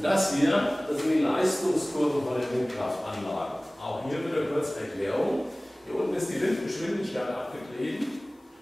Das hier, das sind die Leistungskurven von den Windkraftanlagen. Auch hier wieder kurz Erklärung. Hier unten ist die Windgeschwindigkeit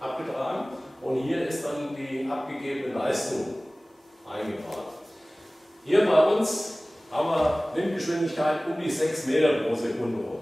abgetragen und hier ist dann die abgegebene Leistung eingetragen. Hier bei uns haben wir Windgeschwindigkeit um die 6 Meter pro Sekunde rum.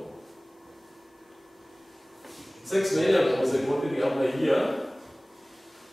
6 Meter pro Sekunde, die haben wir hier.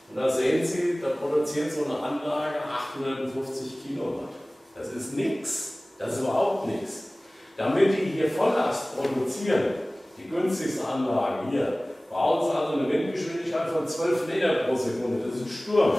Und da sehen Sie, da produziert so eine Anlage 850 Kilowatt. Das ist nichts, das ist überhaupt nichts. Damit die hier Volllast produzieren, die günstigste Anlage hier, brauchen sie also eine Windgeschwindigkeit von 12 Meter pro Sekunde. Das ist ein Sturm.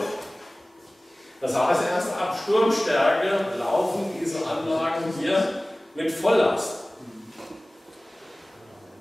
Das heißt, erst ab Sturmstärke laufen diese Anlagen hier mit Volllast.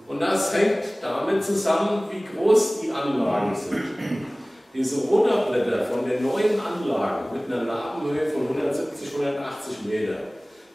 Und das hängt damit zusammen, wie groß die Anlagen sind. Diese Ruderblätter von den neuen Anlagen mit einer Nabenhöhe von 170, 180 Meter,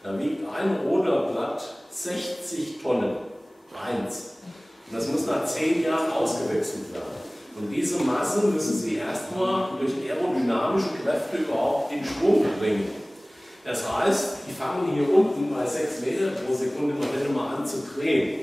da wiegt ein Ruderblatt 60 Tonnen. Eins. Und das muss nach 10 Jahren ausgewechselt werden. Und diese Masse müssen Sie erstmal durch aerodynamische Kräfte überhaupt in Schwung bringen. Das heißt, die fangen hier unten bei 6 Meter pro Sekunde noch mal an zu drehen.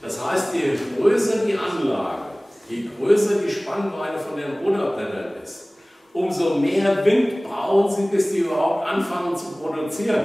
Das heißt, je größer die Anlage, je größer die Spannweite von den Ruderblättern ist, umso mehr Wind brauchen sie, bis die überhaupt anfangen zu produzieren.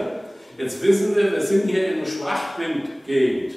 Jetzt wissen wir, wir sind hier in Schwachwindgegend.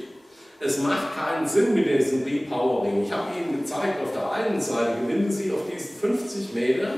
Es macht keinen Sinn mit diesem Repowering. Ich habe Ihnen gezeigt, auf der einen Seite gewinnen Sie auf diesen 50 Meter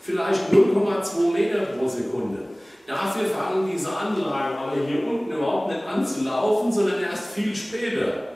vielleicht 0,2 Meter pro Sekunde. Dafür fangen diese Anlagen aber hier unten überhaupt nicht an zu laufen, sondern erst viel später.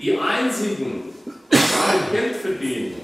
Die einzigen, die Geld verdienen,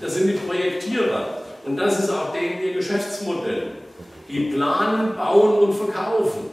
das sind die Projektierer. Und das ist auch denen ihr Geschäftsmodell. Die planen, bauen und verkaufen.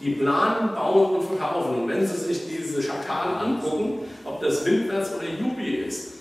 Die planen, bauen und verkaufen. Und wenn Sie sich diese Schakalen angucken, ob das Windwärts oder Jubi ist.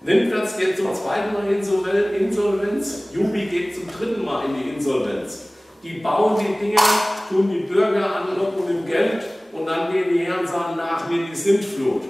Windwärts geht zum zweiten Mal in Insolvenz, Jubi geht zum dritten Mal in die Insolvenz. Die bauen die Dinger, tun die Bürger anlocken mit Geld und dann gehen die her und sagen nach mir die Sintflut.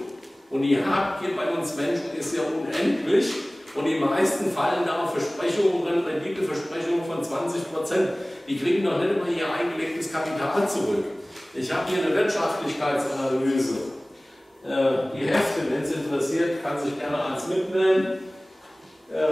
Und die Habgier bei uns Menschen ist ja unendlich und die meisten fallen da auf Versprechungen Renditeversprechungen von 20 Prozent. Die kriegen noch nicht immer ihr eingelegtes Kapital zurück. Ich habe hier eine Wirtschaftlichkeitsanalyse. Äh, die Hefte, wenn es interessiert, kann sich gerne eins mitnehmen. Äh,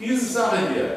diese Sache hier,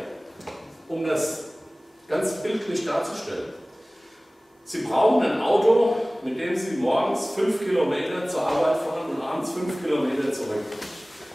um das ganz bildlich darzustellen. Sie brauchen ein Auto, mit dem Sie morgens 5 Kilometer zur Arbeit fahren und abends 5 Kilometer zurück.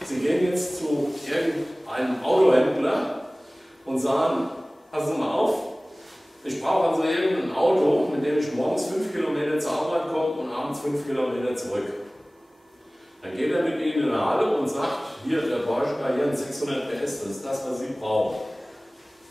Sie gehen jetzt zu irgendeinem Autohändler und sagen, passen Sie mal auf, ich brauche also irgendein Auto, mit dem ich morgens 5 Kilometer zur Arbeit komme und abends 5 Kilometer zurück. Dann geht er mit Ihnen in eine Halle und sagt, hier, der Porsche Cayenne 600 PS, das ist das, was Sie brauchen.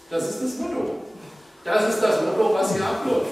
Das ist das Motto. Das ist das Motto, was hier abläuft.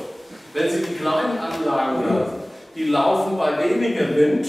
Wenn Sie die kleinen Anlagen lassen, die laufen bei weniger Wind,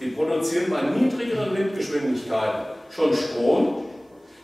die produzieren bei niedrigeren Windgeschwindigkeiten schon Strom.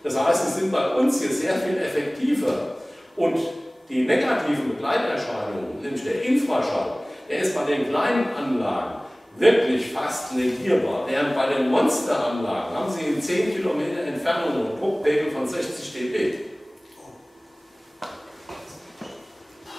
Das heißt, sie sind bei uns hier sehr viel effektiver. Und die negativen Begleiterscheinungen, nämlich der Infraschall, der ist bei den kleinen Anlagen wirklich fast negierbar. Während bei den Monsteranlagen haben Sie in 10 Kilometer Entfernung einen Druckpegel von 60 dB.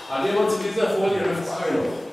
Hat jemand zu dieser Folie eine Frage noch?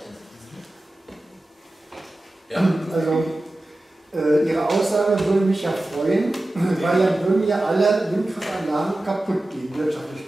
Ja? Also, äh, Ihre Aussage würde mich ja freuen, weil dann würden ja alle Windkraftanlagen kaputt gehen, wirtschaftlich.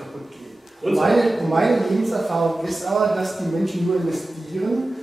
Und meine, meine Lebenserfahrung ist aber, dass die Menschen nur investieren,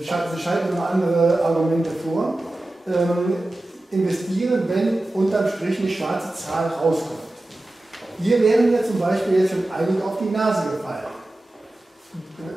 sie schalten immer andere Argumente vor, ähm, investieren, wenn unterm Strich eine schwarze Zahl rauskommt. Wir wären ja zum Beispiel jetzt schon einig auf die Nase gefallen.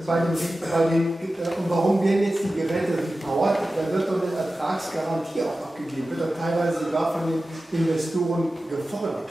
bei den, bei den, und warum werden jetzt die Geräte repowert? Da wird doch eine Ertragsgarantie auch abgegeben, wird doch teilweise sogar von den Investoren gefordert,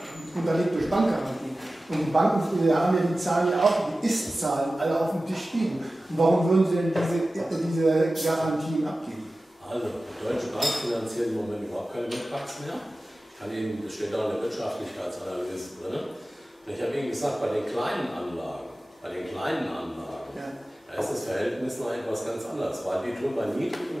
unterlegt durch Bankgarantie. Und die Banken haben ja die Zahlen ja auch, die Ist-Zahlen alle auf dem Tisch liegen. Und warum würden sie denn diese, diese Garantien abgeben? Also, die Deutsche Bank finanziert im Moment überhaupt keine Windparks mehr. Ich kann Ihnen, das steht auch in der Wirtschaftlichkeitsanalyse drin. Ich habe Ihnen gesagt, bei den kleinen Anlagen, bei den kleinen Anlagen, ja. da ist das Verhältnis noch etwas ganz anderes, weil die tun bei niedrigen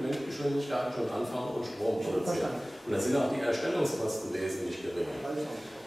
Windgeschwindigkeiten schon anfangen und Strom produzieren. Und da sind auch die Erstellungskosten wesentlich geringer.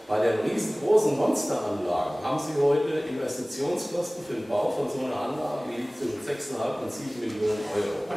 Bei den riesengroßen Monsteranlagen haben Sie heute Investitionskosten für den Bau von so einer Anlage, liegt zwischen 6,5 und 7 Millionen Euro.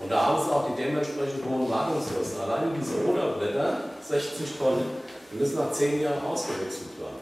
Und da haben Sie auch die dementsprechend hohen Wartungskosten. Allein diese Roderblätter, 60 Tonnen, müssen nach 10 Jahren ausgewechselt werden.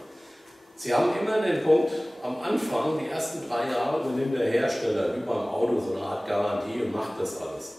Sie haben immer den Punkt, am Anfang, die ersten drei Jahre, übernimmt der Hersteller wie beim Auto so eine Art Garantie und macht das alles.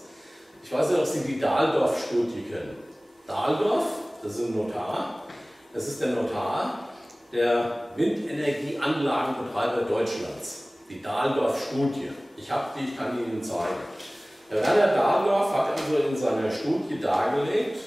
Ich weiß nicht, ob Sie die Dahldorf-Studie kennen. Dahldorf, das ist ein Notar, das ist der Notar der Windenergieanlagenbetreiber Deutschlands. Die Dahldorf-Studie. Ich habe die, ich kann die Ihnen zeigen. Der Werner Dahldorf hat also in seiner Studie dargelegt,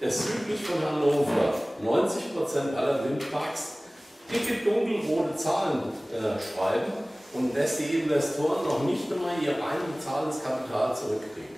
dass südlich von Hannover 90% aller Windparks dicke dunkelrote Zahlen äh, schreiben und dass die Investoren noch nicht einmal ihr einbezahltes Kapital zurückkriegen.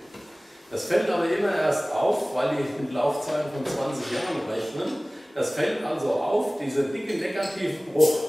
Das fällt aber immer erst auf, weil die mit Laufzeiten von 20 Jahren rechnen. Das fällt also auf, dieser dicke negative Bruch,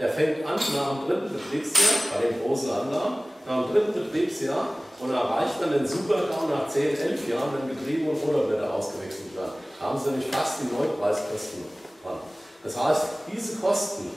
der fängt an nach dem dritten Betriebsjahr, bei den großen Anlagen, nach dem dritten Betriebsjahr und erreicht dann den Supergau nach 10, 11 Jahren, wenn Getriebe und Rotorblätter ausgewechselt werden. Da haben sie nämlich fast die Neupreiskosten dran. Das heißt, diese Kosten,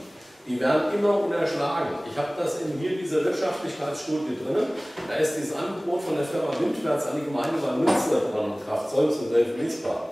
die werden immer unterschlagen. Ich habe das in hier dieser Wirtschaftlichkeitsstudie drin. Da ist dieses Angebot von der Firma Windwärts an die Gemeinde bei Münster dran, Kraft Solms und. Ähm,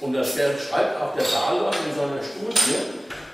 und da schreibt auch der Dahler in seiner Studie,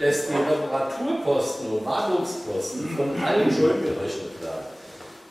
dass die Reparaturkosten und Wartungskosten von allen Schulden gerechnet werden.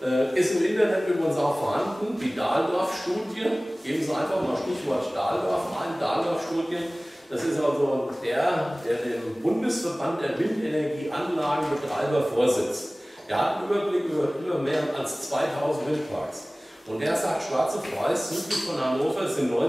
Äh, ist im Internet übrigens auch vorhanden, die Dahldorf-Studie. Geben Sie einfach mal Stichwort Dahldorf ein, Dahldorf-Studie das ist also der, der dem Bundesverband der Windenergieanlagenbetreiber vorsitzt. Der hat einen Überblick über, über mehr als 2000 Windparks. Und der sagt, schwarze Preis, südlich von Hannover sind 90%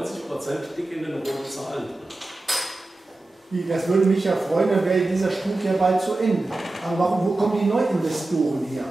dick in den roten Zahlen drin. Das würde mich ja freuen, dann wäre dieser Studie ja bald zu Ende. Aber warum, wo kommen die Neuinvestoren her?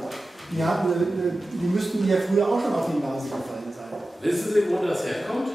Die, haben, äh, die müssten ja früher auch schon auf die Nase gefallen sein. Wissen Sie, wo das herkommt?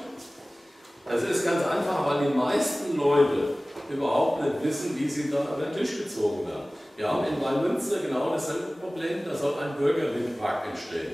Das ist ganz einfach, weil die meisten Leute überhaupt nicht wissen, wie sie da über den Tisch gezogen werden. Wir haben in Wallmünster genau dasselbe Problem, da soll ein Bürgerwindpark entstehen.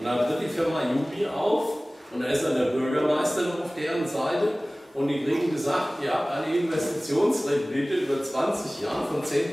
Und dann tritt die Firma Jubi auf und da ist dann der Bürgermeister noch auf deren Seite und die kriegen gesagt, ihr habt eine Investitionsrendite über 20 Jahre von 10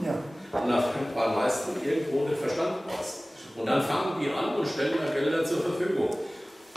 Ja. Und da fängt bei meisten irgendwo der Verstand aus. Und dann fangen die an und stellen da Gelder zur Verfügung.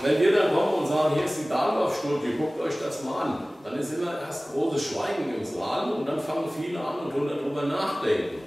Wenn wir dann kommen und sagen, hier ist die Dahldorf-Studie, guckt euch das mal an, dann ist immer erst großes Schweigen im Saal und dann fangen viele an und tun darüber nachdenken.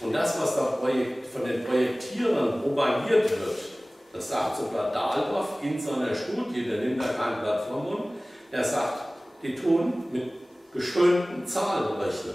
Und das, was da von den Projektierern propagiert wird, das sagt sogar Dahldorf in seiner Studie, der nimmt da kein Blatt vom Mund, er sagt, die tun mit geschönten Zahlen rechnen.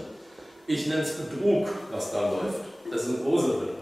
Ich nenne es Betrug, was da läuft. Das ist ein großer Betrug.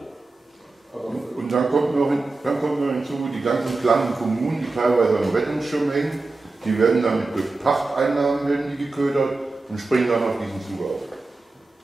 Und dann kommt, noch hin, dann kommt noch hinzu, die ganzen kleinen Kommunen, die teilweise am Rettungsschirm hängen, die werden damit durch Pachteinnahmen werden die geködert und springen dann auf diesen Zug auf.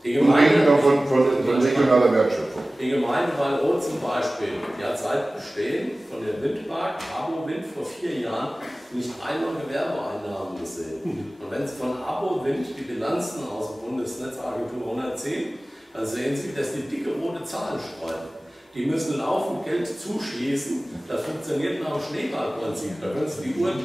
Die Gemeinde, von, von, von regionaler Wertschöpfung. Die Gemeinde Wallroth zum Beispiel, die hat seit Bestehen von der Windpark, Abo Wind vor vier Jahren nicht einmal Gewerbeeinnahmen gesehen. Mhm. Und wenn Sie von Abo Wind die Bilanzen aus der Bundesnetzagentur 110, dann sehen Sie, dass die dicke rote Zahlen streuen. Die müssen laufend Geld zuschließen. Das funktioniert nach dem Schneeballprinzip. Da können Sie die Uhren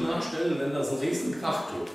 nachstellen, wenn das einen riesen Krach tut.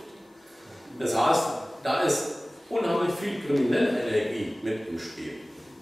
Das heißt, da ist unheimlich viel kriminelle Energie mit im Spiel.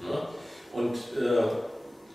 Ja? Und äh,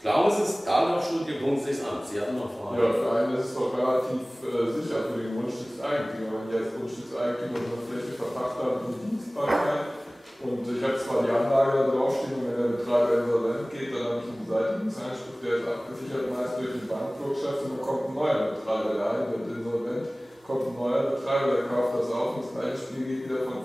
es ist dadurch schon, die gucken sich an. Sie hatten noch Fragen. Ja, für einen ist es doch relativ äh, sicher für den Grundstückseigentümer. Wenn ich als Grundstückseigentümer eine Fläche verpachtet habe, die Dienstbarkeit und ich habe zwar die Anlage da draufstehen und wenn der Betreiber insolvent geht, dann habe ich einen Beseitigungseinspruch, der ist abgesichert meist durch die Bankbürgschaft und dann kommt ein neuer Betreiber, der eine wird insolvent. Kommt ein neuer Betreiber, der kauft das auf und das alte Spiel geht wieder von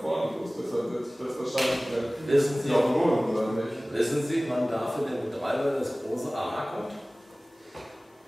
vorne los. Deshalb wird sich das wahrscheinlich Wissen Sie, noch lohnen, oder nicht? wissen Sie, wann da für den Betreiber das große Aha kommt?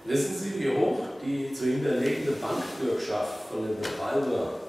Wissen Sie, wie hoch die zu hinterlegende Bankbürgschaft von dem Betreiber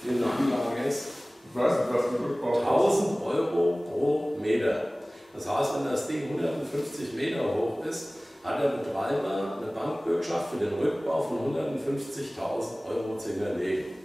für eine Anlage ist? Ich weiß nicht, was der Rückbau 1000 Euro pro Meter. Das heißt, wenn das Ding 150 Meter hoch ist, hat der Betreiber eine Bankbürgschaft für den Rückbau von 150.000 Euro zu hinterlegen.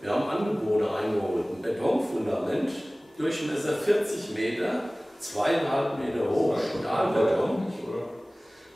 Wir haben Angebote eingeholt, ein Betonfundament, Durchmesser 40 Meter, zweieinhalb Meter hoch, Stahlbeton.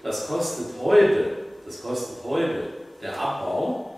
Das kostet heute, das kostet heute der Abbau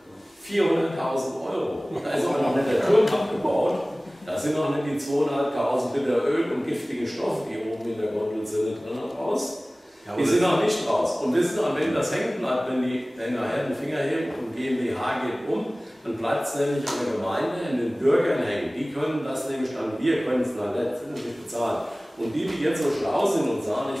400.000 Euro. Da ist auch noch nicht der Turm abgebaut. Da sind noch nicht die 2.500 Liter Öl und giftige Stoffe, die oben in der Gondel sind, drin raus. Die sind noch nicht raus. Und wissen Sie, an wen das hängen bleibt, wenn die nachher den Finger heben und GmbH geht um, dann bleibt es nämlich in der Gemeinde, in den Bürgern hängen. Die können das nämlich dann, wir können es dann letztendlich bezahlen. Und die, die jetzt so schlau sind und sagen, ich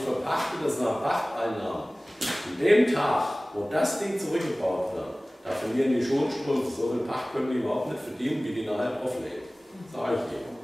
verpachte das nach Pachteinnahmen, an dem Tag, wo das Ding zurückgebaut wird, da verlieren die Schonstrümpfe, so viel Pacht können die überhaupt nicht verdienen, wie die nachher drauflegen. Sage ich Ihnen.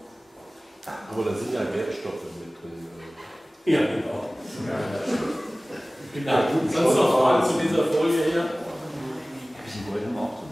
Aber da sind ja Wertstoffe mit drin. Ja, genau. Ja, gut, sonst noch Fragen zu dieser Folie hier? Bisschen Gold haben wir auch.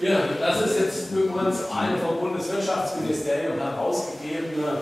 Ja, das ist jetzt übrigens eine vom Bundeswirtschaftsministerium herausgegebene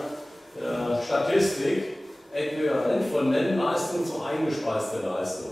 äh, Statistik, Äquivalent von Nennleistung zu eingespeister Leistung.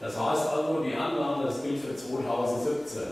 Das heißt also, die Annahmen, das gilt für 2017.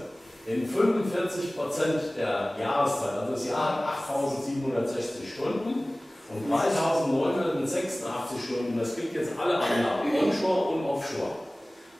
In 45 Prozent der Jahreszeit, also das Jahr hat 8760 Stunden und 3986 Stunden, das gilt jetzt alle Annahmen, onshore und offshore,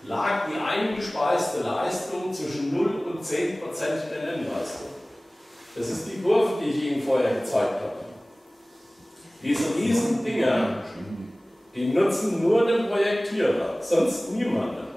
lag die eingespeiste Leistung zwischen 0 und 10 Prozent der Nennleistung. Das ist die Kurve, die ich Ihnen vorher gezeigt habe. Diese riesen Dinger, die nutzen nur den Projektierer, sonst niemanden.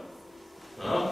Ja?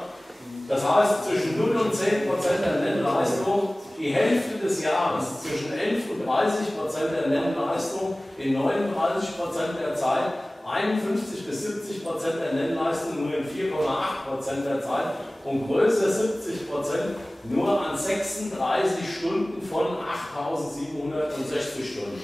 Das heißt, zwischen 0 und 10 Prozent der Nennleistung, die Hälfte des Jahres, zwischen 11 und 30 Prozent der Nennleistung, in 39 Prozent der Zeit, 51 bis 70 Prozent der Nennleistung nur in 4,8 Prozent der Zeit und größer 70 Prozent nur an 36 Stunden von 8760 Stunden.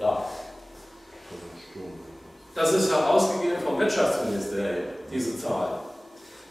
Ja. Das ist herausgegeben vom Wirtschaftsministerium, diese Zahl.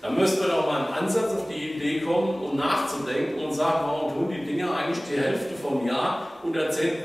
Da müssten wir doch mal einen Ansatz auf die Idee kommen, um nachzudenken und sagen, warum tun die Dinge eigentlich die Hälfte vom Jahr unter 10%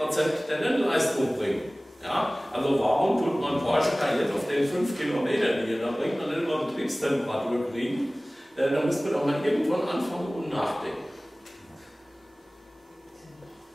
der Nennleistung bringen. Ja? Also warum tut man Porsche Cayenne auf den 5 Kilometer, die ihr da bringt, nicht immer Betriebstemperatur kriegen? Äh, da müssten wir doch mal irgendwann anfangen und nachdenken.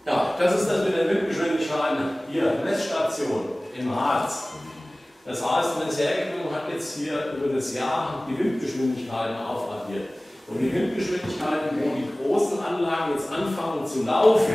Ja, das ist das mit der Windgeschwindigkeit hier, Messstation im Harz. Das heißt, Messhergebung hat jetzt hier über das Jahr die Windgeschwindigkeiten aufaddiert. Und die Windgeschwindigkeiten, wo die großen Anlagen jetzt anfangen zu laufen,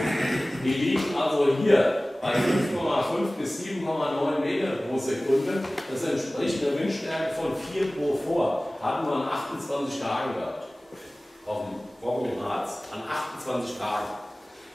die liegen also hier bei 5,5 bis 7,9 Meter pro Sekunde. Das entspricht einer Windstärke von 4 pro vor. Hatten wir an 28 Tagen gehabt. Auf dem Roggenharz. An 28 Tagen.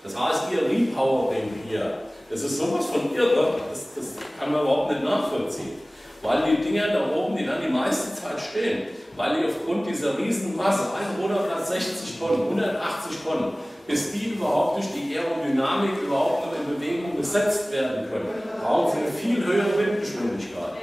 Das heißt, ihr Repowering hier, das ist sowas von irre, das, das kann man überhaupt nicht nachvollziehen. Weil die Dinger da oben, die dann die meiste Zeit stehen, weil die aufgrund dieser riesen Masse, ein Ruderblatt 60 Tonnen, 180 Tonnen, bis die überhaupt durch die Aerodynamik überhaupt noch in Bewegung gesetzt werden können, brauchen sie eine viel höhere Windgeschwindigkeit.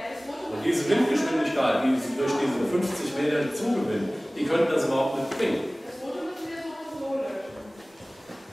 Und diese Windgeschwindigkeit, die sie durch diese 50 Meter zugewinnen, die können das überhaupt nicht bringen.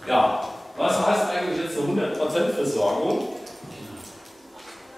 Ja, was heißt eigentlich jetzt eine 100% Versorgung?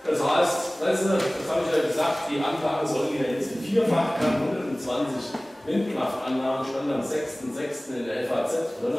Das heißt, du, das habe ich ja gesagt, die Anlage soll ja jetzt vierfach 120 Windkraftanlagen stand am 6.6. in der FAZ drin.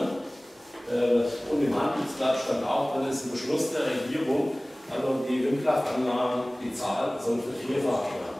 Äh, und im Handelsblatt stand auch, drin ist ein Beschluss der Regierung, also die Windkraftanlagen, die Zahl soll vervierfacht werden.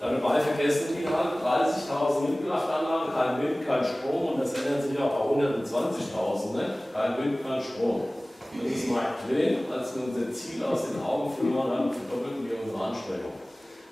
Dabei vergessen die halt 30.000 Windkraftanlagen, kein Wind, kein Strom und das ändert sich auch bei 120.000, ne? kein Wind, kein Strom. Das ist mal Quellen, als wir unser Ziel aus den Augen verloren haben, verdoppeln wir unsere Anstrengung.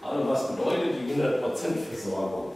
Aber was bedeutet die 100% Versorgung?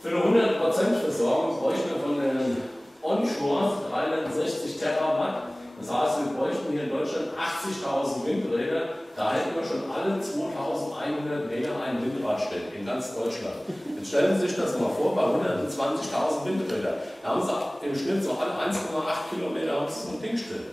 Für eine 100% Versorgung bräuchten wir von den Onshore 360 Terawatt. Das heißt, wir bräuchten hier in Deutschland 80.000 Windräder, da hätten wir schon alle 2100 Meter ein Windrad stehen, in ganz Deutschland. Jetzt stellen Sie sich das mal vor, bei 120.000 Windrädern, da haben Sie im Schnitt so alle 1,8 Kilometer haben Sie so ein Ding stehen.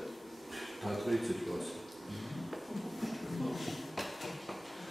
Da dreht sich was.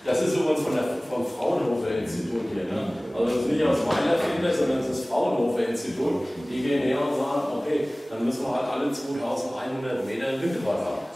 Das ist übrigens von der, vom Fraunhofer Institut hier. Ne? Also das ist nicht aus meiner Feder, sondern das ist Fraunhofer Institut. Die gehen her und sagen, okay, dann müssen wir halt alle 2100 Meter Windrad haben.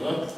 Ne?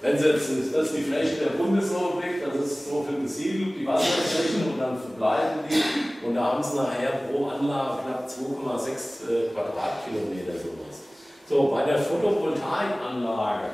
Wenn Sie jetzt, das ist die Fläche der Bundesrepublik, das ist so viel besiedelt, die Wasserflächen und dann verbleiben die und da haben Sie nachher pro Anlage knapp 2,6 äh, Quadratkilometer sowas. So, bei der Photovoltaikanlage,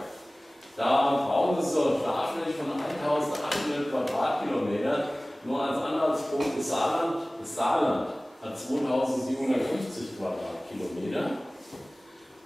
da brauchen Sie so eine Startfläche von 1800 Quadratkilometer. Nur als Anhaltspunkt das Saarland, das Saarland hat 2750 Quadratkilometer.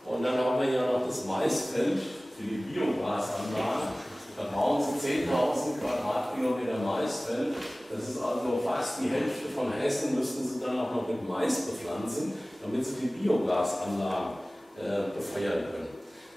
Und dann haben wir ja noch das Maisfeld für die Biogasanlage. Da brauchen Sie 10.000 Quadratkilometer Maisfeld. Das ist also fast die Hälfte von Hessen, müssten Sie dann auch noch mit Mais bepflanzen, damit Sie die Biogasanlagen äh, befeuern können.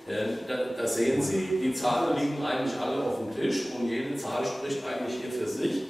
Äh, da, da, sehen Sie, die Zahlen liegen eigentlich alle auf dem Tisch und jede Zahl spricht eigentlich hier für sich,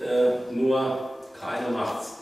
äh, nur keine macht's.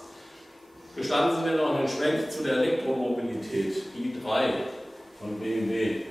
Gestatten Sie mir noch einen Schwenk zu der Elektromobilität, i3 von BMW.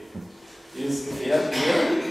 Dieses Gefährt hier,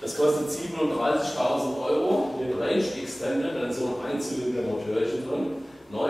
das kostet 37.000 Euro mit Range Extender, da ist so ein Einzylinder-Motörchen drin, 39.000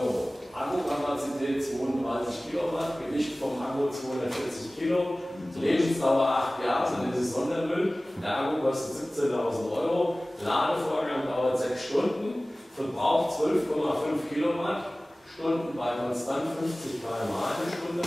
Euro. Akkukapazität 32 Kilowatt, Gewicht vom Akku 240 Kilo, Lebensdauer 8 Jahre, dann ist es Sondermüll. Der Akku kostet 17.000 Euro, Ladevorgang dauert 6 Stunden, Verbrauch 12,5 Kilowattstunden bei konstant 50 km/h die Stunde,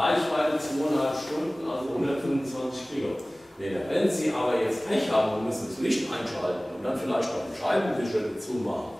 Reichweite 2,5 Stunden, also 125 Kilo. Wenn Sie aber jetzt Pech haben und müssen das Licht einschalten und dann vielleicht noch einen Scheibenwischer dazu machen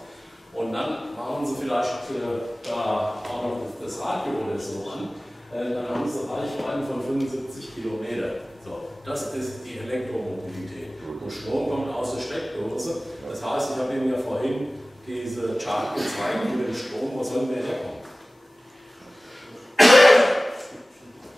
und dann machen Sie vielleicht äh, da auch noch das Radio oder so an, äh, dann haben Sie Reichweiten von 75 Kilometer. So, das ist die Elektromobilität. Und Strom kommt aus der Steckdose. Das heißt, ich habe Ihnen ja vorhin diese Chart gezeigt mit dem Strom, wo sollen wir herkommen?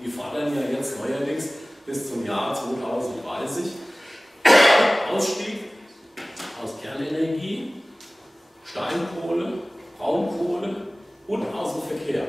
Die fordern ja jetzt neuerdings bis zum Jahr 2030 Ausstieg aus Kernenergie, Steinkohle, Braunkohle und aus dem Verkehr.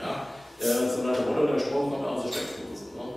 Ja? Äh, sondern der der Strom kommt aus der Steckdose. Ne?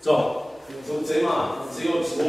So, zum Thema CO2,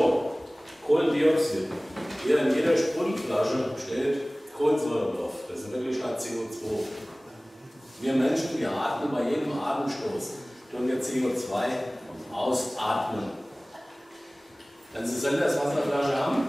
Kohlendioxid. Hier in jeder Sprudelflasche steht Kohlensäure drauf. Das ist wirklich halt CO2. Wir Menschen, wir atmen bei jedem Atemstoß, tun wir CO2 ausatmen. Wenn Sie Senders Wasserflasche haben,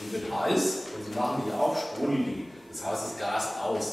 die wird heiß und Sie machen die auf, sprudeln die. Das heißt, es gast aus.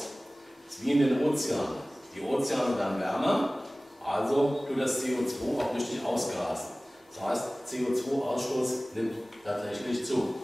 Das ist wie in den Ozeanen. Die Ozeane werden wärmer, also tut das CO2 auch richtig ausgasen. Das heißt, CO2-Ausstoß nimmt tatsächlich zu.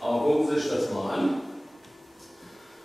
Aber gucken Sie sich das mal an.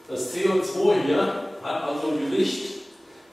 Das CO2 hier hat also ein Gewicht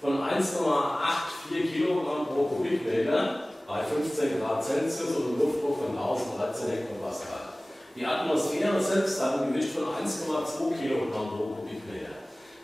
von 1,84 Kilogramm pro Kubikmeter bei 15 Grad Celsius und einem Luftdruck von 1013 Hektopascal. Die Atmosphäre selbst hat ein Gewicht von 1,2 Kilogramm pro Kubikmeter.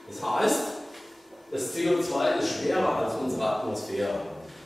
Das heißt, das CO2 ist schwerer als unsere Atmosphäre.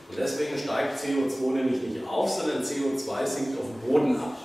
Und deswegen steigt CO2 nämlich nicht auf, sondern CO2 sinkt auf den Boden ab.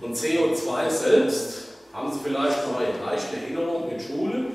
Und CO2 selbst, haben Sie vielleicht noch eine leichte Erinnerung in Schule,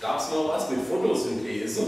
gab es noch was mit Photosynthese.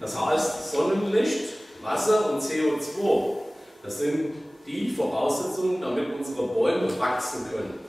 Das heißt, Sonnenlicht, Wasser und CO2, das sind die Voraussetzungen, damit unsere Bäume wachsen können.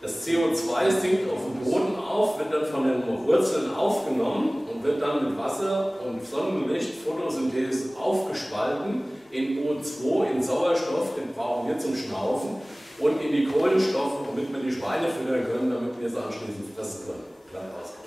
Das CO2 sinkt auf dem Boden auf, wird dann von den Wurzeln aufgenommen und wird dann mit Wasser und Sonnenlicht, Photosynthese aufgespalten in O2, in Sauerstoff, den brauchen wir zum Schnaufen, und in die Kohlenstoffe, damit wir die Schweine füttern können, damit wir sie anschließend fressen können. Klein ausgedrückt.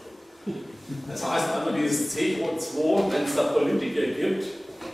Das heißt also, dieses CO2, wenn es da Politiker gibt,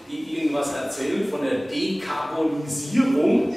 die Ihnen was erzählen von der Dekarbonisierung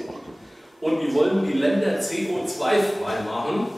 und die wollen die Länder CO2-frei machen,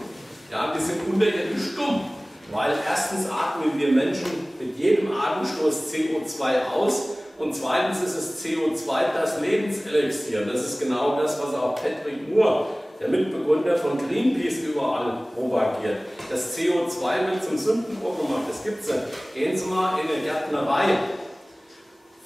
ja, die sind unterirdisch dumm. Weil erstens atmen wir Menschen mit jedem Atemstoß CO2 aus und zweitens ist das CO2 das Lebenselixier. Das ist genau das, was auch Patrick Moore der Mitbegründer von Greenpeace überall propagiert. Das CO2 wird zum Sündenbock gemacht, das gibt es nicht. Gehen Sie mal in eine Gärtnerei.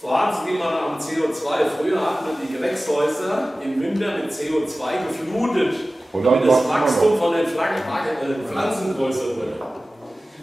Fragen Sie mal nach dem CO2. Früher hatten wir die Gewächshäuser im Winter mit CO2 geflutet, damit das Wachstum von den äh, Pflanzen größer wurde.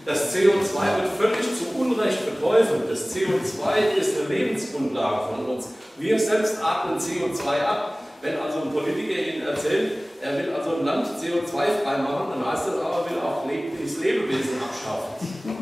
Das CO2 wird völlig zu Unrecht verteufelt. Das CO2 ist eine Lebensgrundlage von uns. Wir selbst atmen CO2 ab. Wenn also ein Politiker Ihnen erzählt, er will also ein Land CO2-frei machen, dann heißt das aber, er will auch das Lebewesen abschaffen.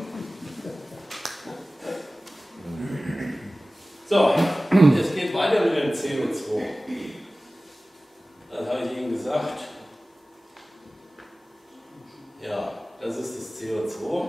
So, es geht weiter mit dem CO2. Das habe ich Ihnen gesagt. Ja, das ist das CO2.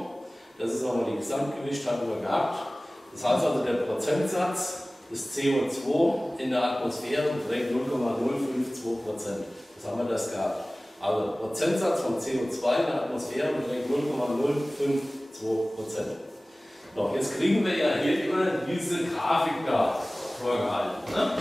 Das ist nochmal die Gesamtgewicht, hatten wir gehabt. Das heißt also, der Prozentsatz des CO2 in der Atmosphäre beträgt 0,052 Prozent. Das haben wir das gehabt. Also Prozentsatz von CO2 in der Atmosphäre beträgt 0,052 Prozent. So, jetzt kriegen wir ja hier immer diese Grafik da vorgehalten. Ne?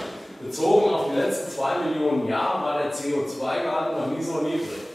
Bezogen auf die letzten zwei Millionen Jahre war der CO2-Gehalt noch nie so niedrig.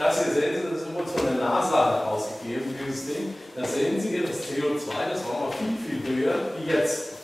Das hier sehen Sie, das ist übrigens von der NASA herausgegeben, dieses Ding. Da sehen Sie hier das CO2, das war noch viel, viel höher wie jetzt.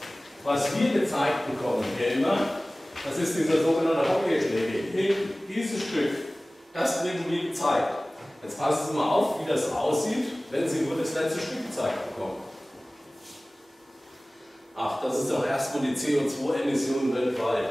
Was wir gezeigt bekommen hier immer, das ist dieser sogenannte Hockeyschläger. Hier, Dieses Stück, das kriegen wir gezeigt. Jetzt passen Sie mal auf, wie das aussieht, wenn Sie nur das letzte Stück gezeigt bekommen. Ach, das ist doch erstmal die CO2-Emissionen weltweit.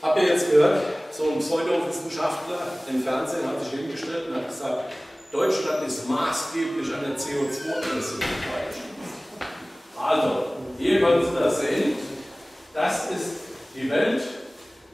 Habt ihr jetzt gehört, so ein Pseudowissenschaftler im Fernsehen hat sich hingestellt und hat gesagt, Deutschland ist maßgeblich an der CO2-Emission beteiligt. Also, hier können Sie das sehen. Das ist die Welt,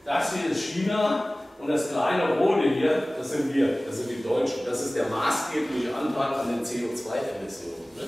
das hier ist China und das kleine Rote hier, das sind wir, das sind die Deutschen. Das ist der maßgebliche Anteil an den CO2-Emissionen. Ne?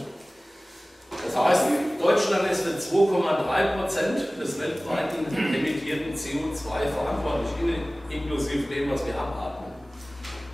Das heißt, Deutschland ist für 2,3 Prozent des weltweiten emittierten CO2 verantwortlich, in- inklusive dem, was wir abatmen.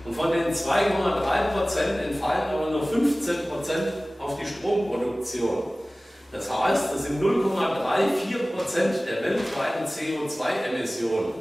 Und von den 2,3 Prozent entfallen aber nur 15 Prozent auf die Stromproduktion. Das heißt, das sind 0,34 Prozent der weltweiten CO2-Emissionen,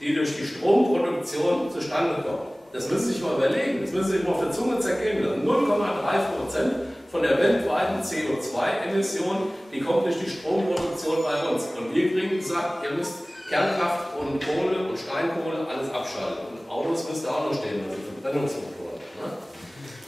die durch die Stromproduktion zustande kommen. Das müssen Sie sich mal überlegen, das müssen Sie sich mal auf der Zunge zergehen lassen. 0,3 Prozent von der weltweiten CO2-Emission, die kommt durch die Stromproduktion bei uns. Und wir kriegen gesagt, ihr müsst Kernkraft und Kohle und Steinkohle alles abschalten. Und Autos müsst ihr auch noch stehen, also Verbrennungsmotoren. Ne?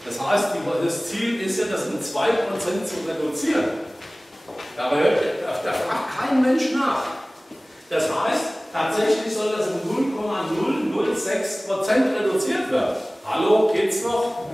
Das heißt, das Ziel ist ja, das um 2% zu reduzieren. Da, hört, da fragt kein Mensch nach. Das heißt, tatsächlich soll das um 0,006% reduziert werden. Hallo, geht's noch?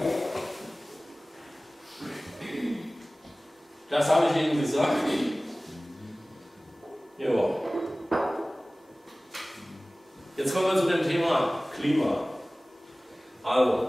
Das habe ich Ihnen gesagt. Ja. Jetzt kommen wir zu dem Thema Klima. Also,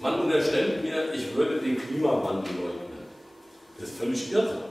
man unterstellt mir, ich würde den Klimawandel leugnen. Das ist völlig irre,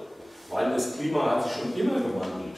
weil das Klima hat sich schon immer gewandelt.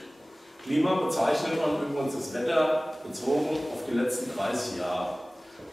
Klima bezeichnet man übrigens das Wetter bezogen auf die letzten 30 Jahre.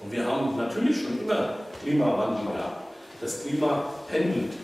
Und wir haben natürlich schon immer Klimawandel gehabt. Das Klima pendelt.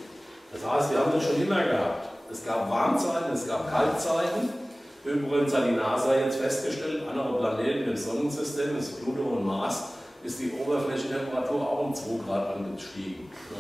Das heißt, wir haben das schon immer gehabt. Es gab Warmzeiten, es gab Kaltzeiten. Übrigens hat die NASA jetzt festgestellt, andere Planeten im Sonnensystem, das Pluto und Mars, ist die Oberflächentemperatur auch um 2 Grad angestiegen. Ne?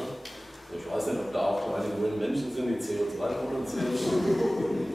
Ich weiß nicht, ob da auch keine grünen Menschen sind, die CO2 produzieren.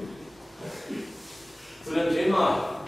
Zu dem Thema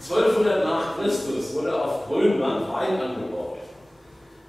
1200 nach Christus wurde auf Grönland Wein angebaut.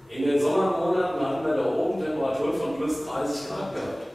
In den Sommermonaten hatten wir da oben Temperaturen von plus 30 Grad gehabt.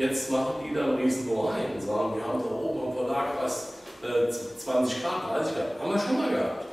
Jetzt machen die dann Riesenbohrei und sagen, wir haben da oben am Verlag was äh, 20 Grad, 30 Grad. Haben wir schon mal gehabt.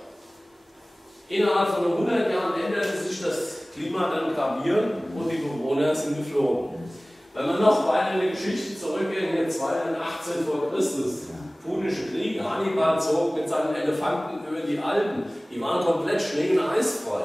Innerhalb von 100 Jahren änderte sich das Klima dann gravierend und die Bewohner sind geflogen. Wenn wir noch weiter in die Geschichte zurückgehen, hier 218 vor Christus, Punische Krieg, Hannibal zog mit seinen Elefanten über die Alpen. Die waren komplett schnee- und eisfrei.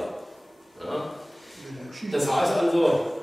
Ja? Das heißt also,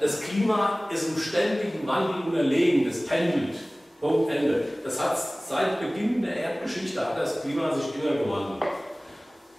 das Klima ist im ständigen Wandel unterlegen, das pendelt. Punkt Ende. Das hat seit Beginn der Erdgeschichte hat das Klima sich immer gewandelt.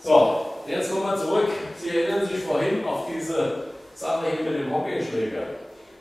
So, jetzt kommen wir zurück. Sie erinnern sich vorhin auf diese Sache hier mit dem Hockeyschläger.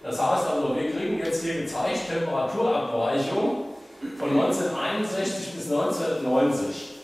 Das heißt also, wir kriegen jetzt hier gezeigt Temperaturabweichung von 1961 bis 1990.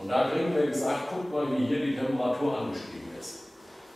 Und da kriegen wir gesagt, guckt mal, wie hier die Temperatur angestiegen ist.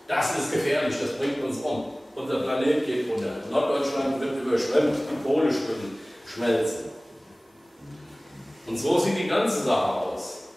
Das ist gefährlich, das bringt uns um. Unser Planet geht runter. Norddeutschland wird überschwemmt, die Pole schmelzen. Und so sieht die ganze Sache aus.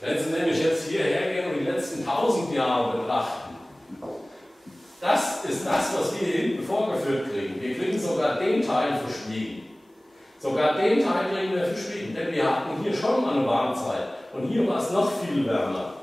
Wenn Sie nämlich jetzt hierher gehen und die letzten tausend Jahre betrachten, das ist das, was wir hier hinten vorgeführt kriegen. Wir kriegen sogar den Teil verschwiegen. Sogar den Teil kriegen wir verschwiegen, denn wir hatten hier schon mal eine Warmzeit und hier war es noch viel wärmer.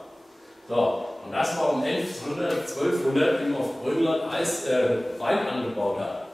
So, und das war um 1100, 1200, wie man auf Grönland Eis, äh, Wein angebaut hat.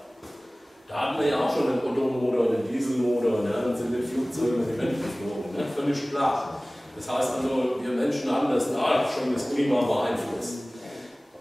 Da hatten wir ja auch schon den Ottomotor, den Dieselmotor, ne? dann sind mit die Wände geflogen, ne? völlig klar. Das heißt also, wir Menschen haben das da schon das Klima beeinflusst.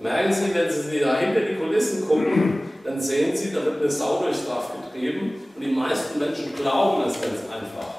Merken Sie, wenn Sie da hinter die Kulissen gucken, dann sehen Sie, da wird eine Sau durchs Dorf getrieben und die meisten Menschen glauben das ganz einfach.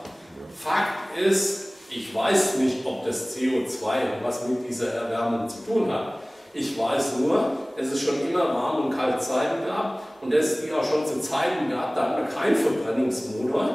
Fakt ist, ich weiß nicht, ob das CO2 was mit dieser Erwärmung zu tun hat. Ich weiß nur, dass es schon immer warm und kalt Zeiten gab und es die auch schon zu Zeiten gab, da hatten wir keinen Verbrennungsmotor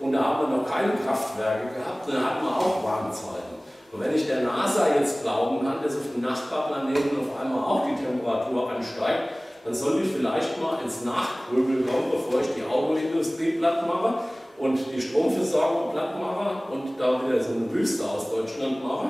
und da haben wir noch keine Kraftwerke gehabt, da hatten wir auch Warmzeiten. Und wenn ich der NASA jetzt glauben kann, dass auf dem Nachbarplaneten auf einmal auch die Temperatur ansteigt, dann sollte ich vielleicht mal ins Nachgrübeln kommen, bevor ich die Autoindustrie platt mache und die Stromversorgung platt mache und da wieder so eine Wüste aus Deutschland mache,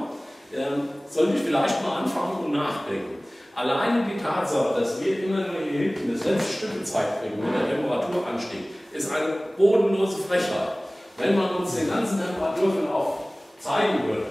äh, sollte ich vielleicht mal anfangen und nachdenken. Alleine die Tatsache, dass wir immer nur hier hinten das letzte Stück gezeigt kriegen, wenn der Temperaturanstieg, ist eine bodenlose Frechheit. Wenn man uns den ganzen Temperaturverlauf zeigen würde,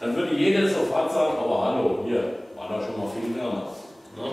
dann würde jeder sofort sagen, aber hallo, hier war da schon mal viel wärmer. Ne?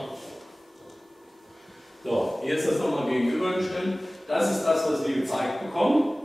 So, hier ist das nochmal gegenübergestellt. Das ist das, was wir gezeigt bekommen.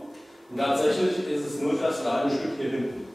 Und tatsächlich ist es nur das kleine Stück hier hinten.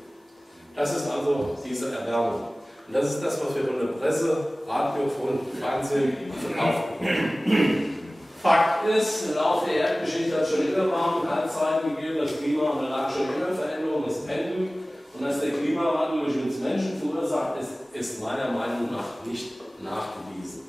Das ist also diese Erwärmung. Und das ist das, was wir von der Presse, Radio, von Fernsehen verkaufen. Fakt ist, im Laufe der Erdgeschichte hat es schon immer warme Kaltzeiten gegeben, das Klima und da lag schon immer Veränderungen, es pendelt. Und dass der Klimawandel durch uns Menschen verursacht ist, ist meiner Meinung nach nicht nachgewiesen.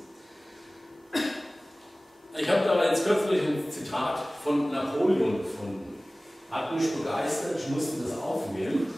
Ich habe da jetzt kürzlich ein Zitat von Napoleon gefunden. Hat mich begeistert, ich musste das aufnehmen.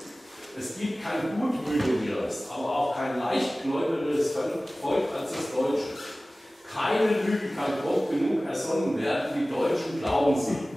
Es gibt kein gutmütigeres, aber auch kein leichtgläubigeres Volk als das Deutsche. Keine Lüge kann grob genug ersonnen werden, die Deutschen glauben sie.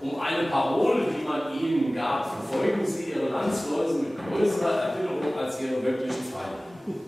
Um eine Parole, die man ihnen gab, verfolgen sie ihre Landsleute mit größerer Erbitterung als ihre wirklichen Feinde.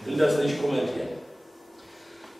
Ich will das nicht kommentieren.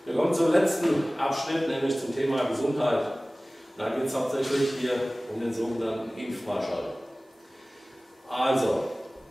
Wir kommen zum letzten Abschnitt, nämlich zum Thema Gesundheit. Da geht es hauptsächlich hier um den sogenannten Infraschall. Also,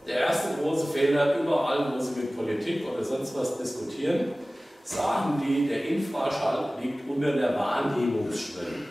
der erste große Fehler, überall, wo Sie mit Politik oder sonst was diskutieren, sagen die, der Infraschall liegt unter der Wahrnehmungsschwelle.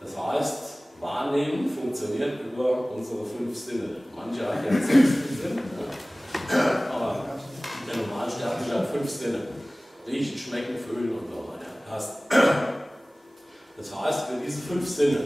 Das heißt, Wahrnehmen funktioniert über unsere fünf Sinne. Manche haben ja einen sechsten Sinn, ne? aber der Normalsterbliche hat fünf Sinne. Riechen, schmecken, fühlen und so weiter. Das für diese fünf Sinne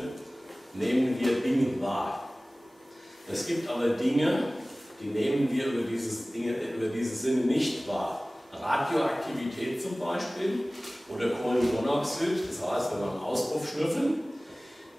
nehmen wir Dinge wahr. Es gibt aber Dinge, die nehmen wir über, dieses Dinge, über diese Sinne nicht wahr. Radioaktivität zum Beispiel oder Kohlenmonoxid, das heißt, wenn wir einen Auspuff schnüffeln.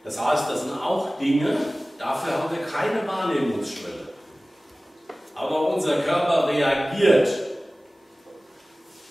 Das heißt, das sind auch Dinge, dafür haben wir keine Wahrnehmungsschwelle. Aber unser Körper reagiert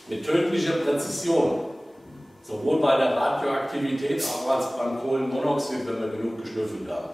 mit tödlicher Präzision, sowohl bei der Radioaktivität auch als beim Kohlenmonoxid, wenn wir genug geschnüffelt haben.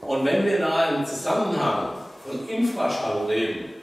Und wenn wir da im Zusammenhang von Infraschall reden,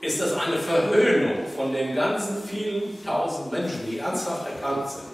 ist das eine Verhöhnung von den ganzen vielen tausend Menschen, die ernsthaft erkrankt sind.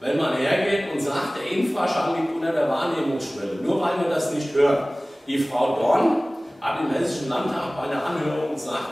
Wenn man hergeht und sagt, der Infraschall liegt unter der Wahrnehmungsschwelle, nur weil wir das nicht hören. Die Frau Dorn hat im Hessischen Landtag bei der Anhörung gesagt,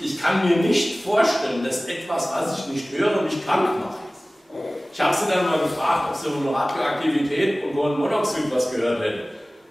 ich kann mir nicht vorstellen, dass etwas, was ich nicht höre, mich krank macht. Ich habe sie dann mal gefragt, ob sie von Radioaktivität und Kohlenmonoxid was gehört hätte.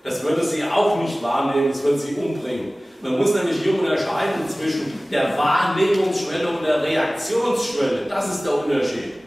Das würde sie auch nicht wahrnehmen, das würde sie umbringen. Man muss nämlich hier unterscheiden zwischen der Wahrnehmungsschwelle und der Reaktionsschwelle. Das ist der Unterschied.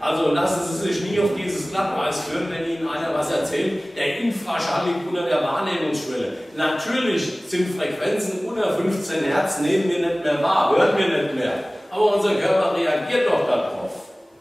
Also lassen Sie sich nie auf dieses Glatteis führen, wenn Ihnen einer was erzählt, der Infraschall liegt unter der Wahrnehmungsschwelle. Natürlich sind Frequenzen unter 15 Hertz, nehmen wir nicht mehr wahr, hören wir nicht mehr. Aber unser Körper reagiert doch darauf.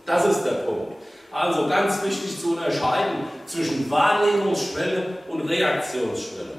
Das ist der Punkt. Also ganz wichtig zu unterscheiden zwischen Wahrnehmungsschwelle und Reaktionsschwelle.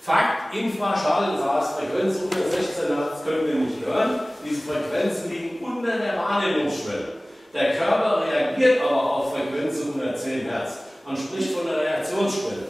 Fakt, Infraschall, das heißt Frequenz unter 16 Hertz können wir nicht hören. Diese Frequenzen liegen unter der Wahrnehmungsschwelle. Der Körper reagiert aber auf Frequenzen unter 10 Hertz. Man spricht von einer Reaktionsschwelle.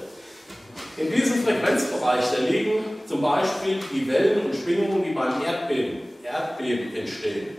In diesem Frequenzbereich, da liegen zum Beispiel die Wellen und Schwingungen, die beim Erdbeben, Erdbeben entstehen.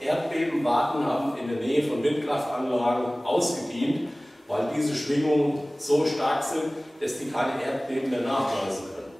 Erdbebenwarten haben in der Nähe von Windkraftanlagen ausgedient, weil diese Schwingungen so stark sind, dass die keine Erdbeben mehr nachweisen können.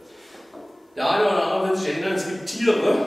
Der eine oder andere wird sich erinnern, es gibt Tiere,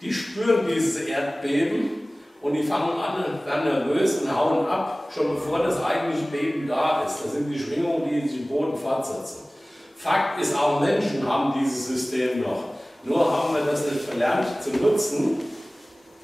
die spüren dieses Erdbeben und die fangen an, werden nervös und hauen ab, schon bevor das eigentliche Beben da ist. Das sind die Schwingungen, die sich im Boden fortsetzen. Fakt ist, auch Menschen haben dieses System noch. Nur haben wir das nicht verlernt zu nutzen.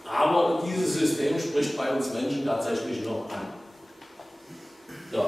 Aber dieses System spricht bei uns Menschen tatsächlich noch an. So,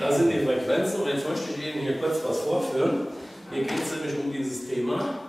das sind die Frequenzen und jetzt möchte ich Ihnen hier kurz was vorführen. Hier geht es nämlich um dieses Thema.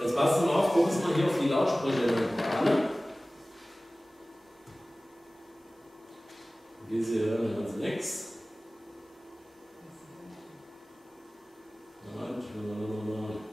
Jetzt passen wir auf, gucken Sie mal hier auf die Lautsprechermembrane. Wie Sie hören, Sie nichts. Nein, ich will mal.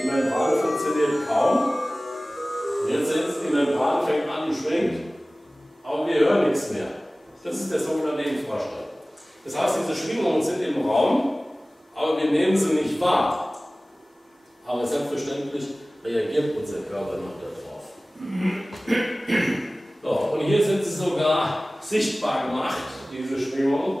Sichtbar gemacht, diese Schwingungen.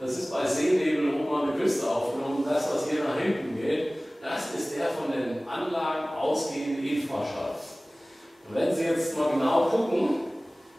Das ist bei Seenebel oben an der Küste aufgenommen. Das, was hier nach hinten geht, das ist der von den Anlagen ausgehende Infraschall. Und wenn Sie jetzt mal genau gucken,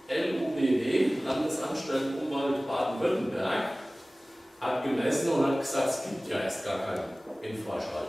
LUBW, Landesanstalt Umwelt Baden-Württemberg, hat gemessen und hat gesagt, es gibt ja erst gar keinen Infraschall.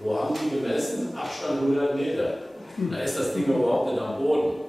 Wo haben die gemessen? Abstand 100 Meter. Da ist das Ding überhaupt nicht am Boden.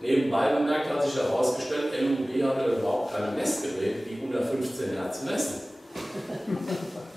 Nebenbei bemerkt hat sich herausgestellt, LUB hatte überhaupt keine Messgeräte, die unter 15 Hertz messen.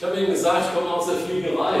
Ich habe Ihnen gesagt, ich komme aus der Fliegerei.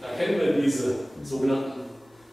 Da kennen wir diese sogenannten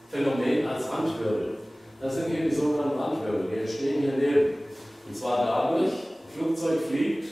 Phänomene als Randwirbel. Das sind hier die sogenannten Randwirbel, die entstehen hier neben. Und zwar dadurch, ein Flugzeug fliegt,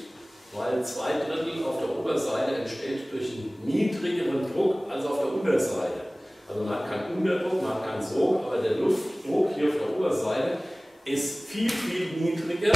weil zwei Drittel auf der Oberseite entsteht durch einen niedrigeren Druck als auf der Unterseite. Also man hat keinen Unterdruck, man hat keinen Sog, aber der Luftdruck hier auf der Oberseite ist viel, viel niedriger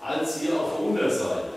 als hier auf der Unterseite.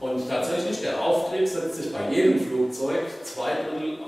Und tatsächlich, der Auftrieb setzt sich bei jedem Flugzeug zwei Drittel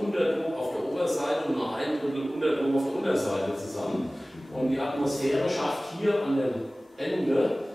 Unterdruck auf der Oberseite und nur ein Drittel Unterdruck auf der Unterseite zusammen. Und die Atmosphäre schafft hier an dem Ende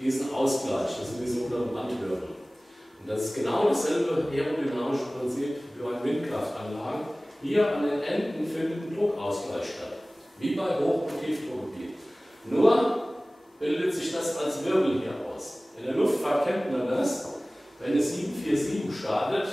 diesen Ausgleich, das sind die sogenannten Wandwirbel. Und das ist genau dasselbe aerodynamische Prinzip wie bei Windkraftanlagen. Hier an den Enden findet ein Druckausgleich statt, wie bei Hoch- und Tiefdruckgebiet. Nur bildet sich das als Wirbel hier aus. In der Luftfahrt kennt man das, wenn eine 747 startet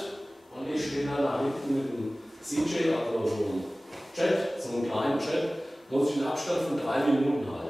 und ich stehe da nach hinten mit einem CJ, also so einem Jet, so einem kleinen Jet, muss ich einen Abstand von drei Minuten halten.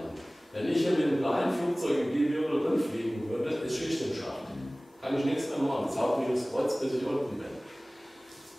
Wenn ich hier mit einem kleinen Flugzeug Wirbel drin fliegen würde, ist Schicht im Schacht. Kann ich nichts mehr machen. Das haut mich ins Kreuz, bis ich unten bin.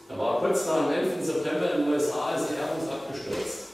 Da war kurz nach dem 11. September in den USA ist Airbus abgestürzt.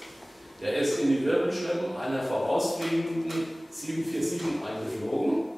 Der ist in die Wirbelschleppen einer vorausfliegenden 747 eingeflogen.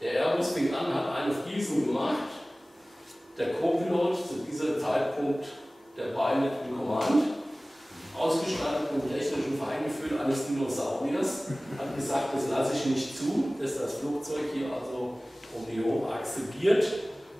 Der Airbus fing an, hat eine Fliesen gemacht. Der Co-Pilot, zu diesem Zeitpunkt der Pilot in Command, ausgestattet mit dem technischen Feingefühl eines Dinosauriers, hat gesagt, das lasse ich nicht zu, dass das Flugzeug hier also um die Hochachse giert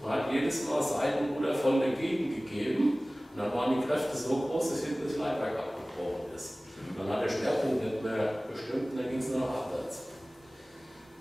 und hat jedes Mal Seitenruder voll dagegen gegeben. Und dann waren die Kräfte so groß, dass hinten das Leitwerk abgebrochen ist. Und dann hat der Schwerpunkt nicht mehr bestimmt und dann ging es nur noch abwärts.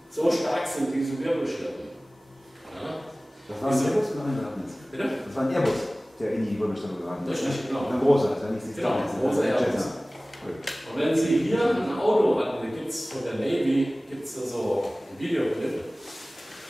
So stark sind diese Wirbelschleppen. Ja. Das war ein Airbus oder ein? Bitte? Das war ein Airbus, der in die Wirbelstelle geraten ist. Richtig, genau. Ein großer, ist ja nicht nichts Genau, ein großer Airbus. Und wenn Sie hier ein Auto hatten, da gibt es von der Navy gibt's da so einen Videoclip,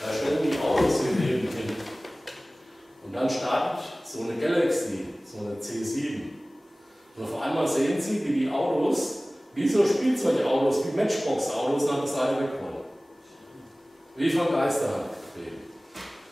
Da stellen die Autos hier neben hin. Und dann startet so eine Galaxy, so eine C7. Und auf einmal sehen Sie, wie die Autos, wie so Spielzeugautos, wie Matchbox-Autos nach der Seite wegrollen. Wie von Geisterhand.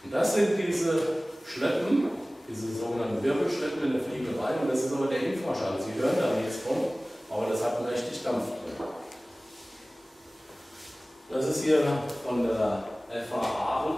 Und das sind diese Schleppen, diese sogenannten Wirbelschleppen in der Fliegerei. Und das ist aber der Infraschall. Sie hören da nichts von, aber das hat mächtig Dampf drin. Das ist hier von der Aachen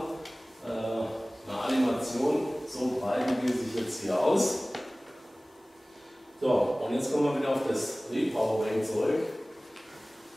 äh, eine Animation, so breiten die sich jetzt hier aus. So, und jetzt kommen wir wieder auf das Repowering zurück.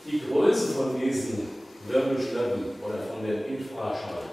Die Größe von diesen Wirbelschleppen oder von den Infraschall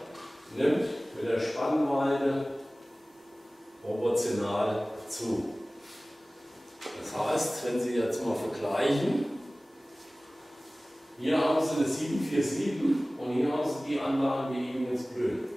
nimmt mit der Spannweite proportional zu. Das heißt, wenn Sie jetzt mal vergleichen, hier haben Sie eine 747 und hier haben Sie die Anlage, die Ihnen jetzt blöd.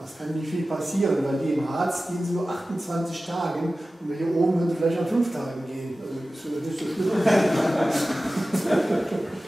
Das kann nicht viel passieren, weil die im Harz gehen sie nur 28 Tage und hier oben würden sie vielleicht an 5 Tagen gehen. Also ist ja nicht so schlimm.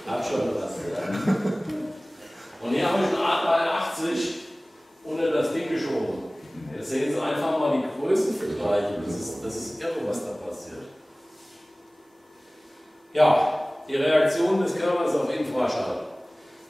Hat schon was. Ja. Und hier habe ich eine A380 unter das Ding geschoben. Jetzt sehen Sie einfach mal die Größenvergleiche. Das ist, das ist irre, was da passiert. Ja, die Reaktion des Körpers auf Infraschall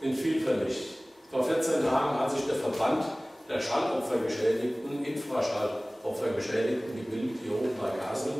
sind vielfältig. Vor 14 Tagen hat sich der Verband der Schallopfergeschädigten, Infraschallopfergeschädigten gebildet, hier oben bei Kassel,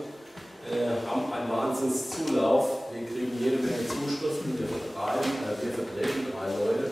äh, haben einen Wahnsinnszulauf. Wir kriegen jede Menge Zuschriften, wir, vertreiben, äh, wir vertreten drei Leute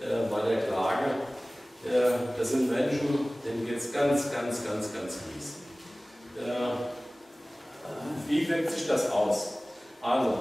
äh, bei der Klage. Äh, das sind Menschen, denen geht es ganz, ganz, ganz, ganz mies. Äh, wie wirkt sich das aus? Also,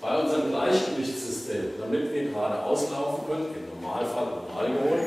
bei unserem Gleichgewichtssystem, damit wir gerade auslaufen können, im Normalfall im Alkohol,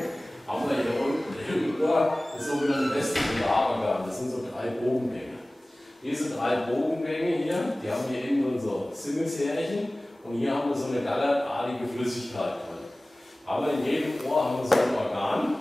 haben wir hier unten Ohr das sogenannte Vestibularorgan. Das sind so drei Bogengänge. Diese drei Bogengänge hier, die haben hier innen unsere Sinneshärchen und hier haben wir so eine gallertartige Flüssigkeit drin. Aber in jedem Ohr haben wir so ein Organ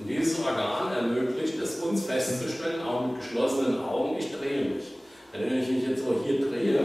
und dieses Organ ermöglicht es uns festzustellen, auch mit geschlossenen Augen, ich drehe mich. Wenn ich mich jetzt so hier drehe,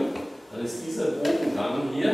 dann ist dieser Bogengang hier,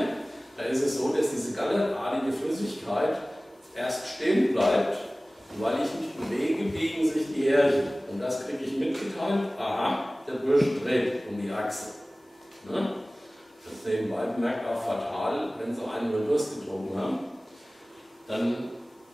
da ist es so, dass diese gallertartige Flüssigkeit erst stehen bleibt weil ich mich bewege, biegen sich die Härchen. Und das kriege ich mitgeteilt. Aha, der Bursche dreht um die Achse. Ne? Das nebenbei bemerkt auch fatal, wenn Sie einen über Durst getrunken haben. Dann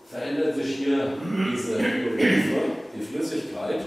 verändert sich hier diese Hypophyse, die Flüssigkeit,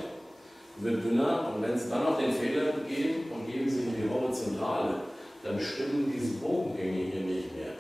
wird dünner. Und wenn Sie dann noch den Fehler begeben und geben sich in die Horizontale, dann stimmen diese Bogengänge hier nicht mehr.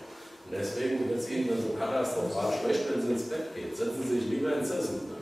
Und deswegen wird es Ihnen dann so katastrophal schlecht, wenn Sie ins Bett gehen. Setzen Sie sich lieber ins Sessel. Ne?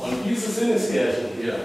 Und diese Sinneshärchen hier,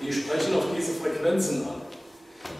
die sprechen auf diese Frequenzen an.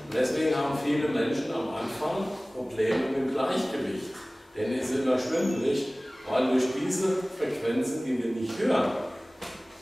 Und deswegen haben viele Menschen am Anfang Probleme mit dem Gleichgewicht. Denn es ist immer schwindelig, weil durch diese Frequenzen, die wir nicht hören,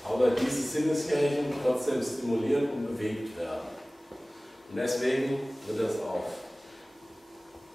aber diese Sinneshärchen trotzdem stimuliert und bewegt werden. Und deswegen wird das auf.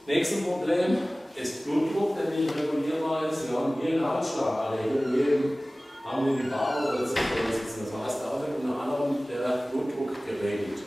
Nächstes Problem ist Blutdruck, der nicht regulierbar ist. Wir haben hier eine Anschlaganregung, jedem haben wir die Barorezeptoren sitzen. Das heißt, da wird unter anderem der Blutdruck geregelt.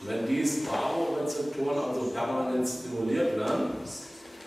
Wenn diese Barorezeptoren also permanent stimuliert werden,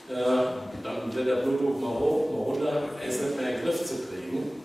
dann wird der Blutdruck mal hoch, mal runter, er ist nicht mehr in den Griff zu kriegen.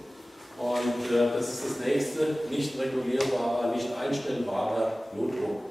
Und äh, das ist das nächste nicht regulierbare, nicht einstellbare Blutdruck.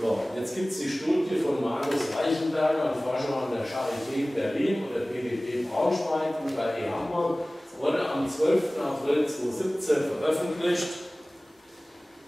So, jetzt gibt es die Studie von Markus Reichenberger und Forscher an der Charité Berlin oder PDP Braunschweig und bei E. Hamburg. Wurde am 12. April 2017 veröffentlicht.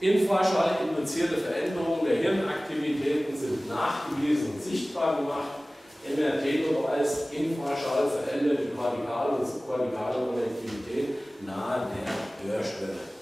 Infraschall induzierte Veränderungen der Hirnaktivitäten sind nachgewiesen und sichtbar gemacht. MRT-Beweis, Infraschall verändert die kortikale und Konnektivität nahe der Hörschwelle.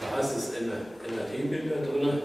Da ist das MRT-Bild drin.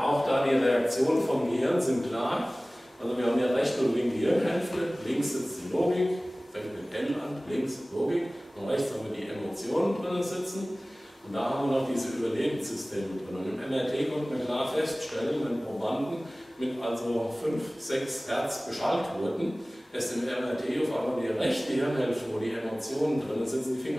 Auch da die Reaktionen vom Gehirn sind klar. Also wir haben ja rechte und linke Hirnhälfte. Links sitzt die Logik, fängt mit N an, links Logik. Und rechts haben wir die Emotionen drin sitzen. Und da haben wir noch diese Überlebenssysteme drin. Und im MRT konnten wir klar feststellen, wenn Probanden mit also 5, 6 Hertz beschallt wurden, ist im MRT auf einmal die rechte Hirnhälfte, wo die Emotionen drin sitzen, die fing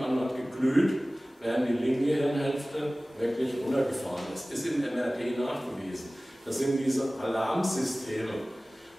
an hat geglüht während die linke Hirnhälfte wirklich runtergefahren ist. Ist im MRT nachgewiesen. Das sind diese Alarmsysteme.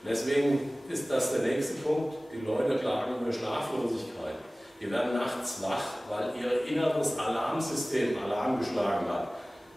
Deswegen ist das der nächste Punkt. Die Leute klagen über Schlaflosigkeit. die werden nachts wach, weil ihr inneres Alarmsystem Alarm geschlagen hat.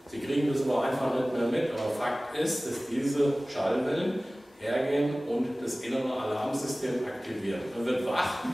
Sie kriegen das aber einfach nicht mehr mit, aber Fakt ist, dass diese Schallwellen hergehen und das innere Alarmsystem aktivieren. Man wird wach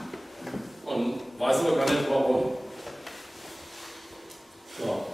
und weiß aber gar nicht warum. So.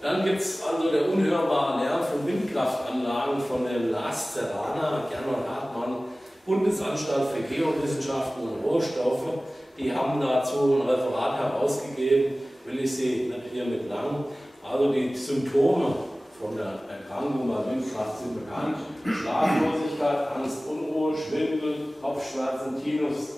Dann gibt es also der unhörbare Lärm von Windkraftanlagen von dem Lars Serrana, Gernot Hartmann, Bundesanstalt für Geowissenschaften und Rohstoffe. Die haben dazu ein Referat herausgegeben, will ich Sie nicht hier mit lang. Also die Symptome von der Erkrankung bei Windkraft sind bekannt. Schlaflosigkeit, Angst, Unruhe, Schwindel, Kopfschmerzen, Tinus,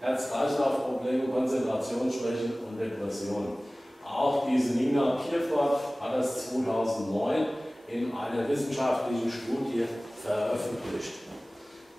Herz-Kreislauf-Probleme, Konzentrationsschwächen und Depressionen. Auch diese Nina Pierfort hat das 2009 in einer wissenschaftlichen Studie veröffentlicht.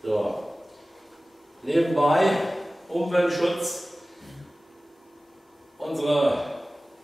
So. Nebenbei Umweltschutz. Unsere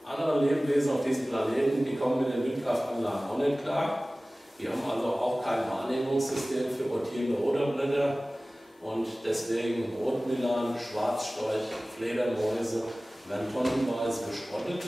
anderen Lebewesen auf diesem Planeten, die kommen mit den Windkraftanlagen auch nicht klar. Die haben also auch kein Wahrnehmungssystem für rotierende Oderblätter und deswegen Rotmilan, Schwarzstorch, Fledermäuse werden tonnenweise geschrottet.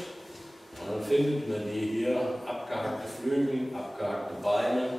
Und dann findet man die hier, abgehackte Flügel, abgehackte Beine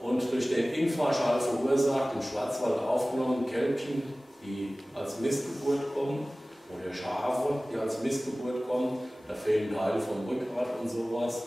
und durch den Infraschall verursacht, im Schwarzwald aufgenommen, Kälbchen, die als Missgeburt kommen, oder Schafe, die als Missgeburt kommen, da fehlen Teile vom Rückgrat und sowas.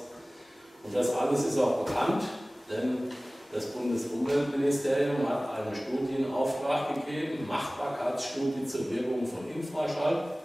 Und das alles ist auch bekannt, denn das Bundesumweltministerium hat einen Studienauftrag gegeben, Machbarkeitsstudie zur Wirkung von Infraschall.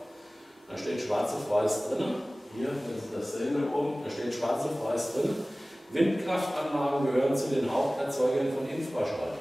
Da steht schwarz auf weiß drin. Hier, wenn Sie das sehen oben, da steht schwarz auf weiß drin. Windkraftanlagen gehören zu den Haupterzeugern von Infraschall.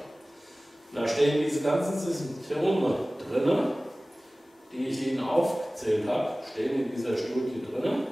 Da stehen diese ganzen Symptome drin, die ich Ihnen aufgezählt habe, stehen in dieser Studie drin.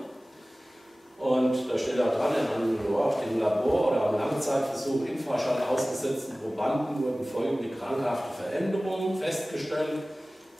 Und da steht auch dran, in einem im Labor oder am Langzeitversuch Infraschall ausgesetzten Probanden wurden folgende krankhafte Veränderungen festgestellt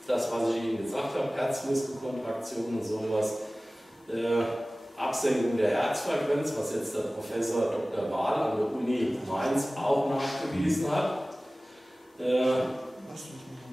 das, was ich Ihnen gesagt habe, Herzmuskelkontraktion und sowas, äh, Absenkung der Herzfrequenz, was jetzt der Professor Dr. Wahl an der Uni Mainz auch nachgewiesen hat. Äh,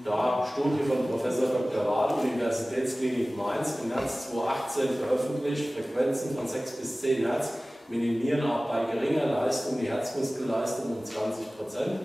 da Studie von Professor Dr. Wahl, Universitätsklinik Mainz im März 2018 veröffentlicht, Frequenzen von 6 bis 10 Hertz minimieren auch bei geringer Leistung die Herzmuskelleistung um 20 Prozent.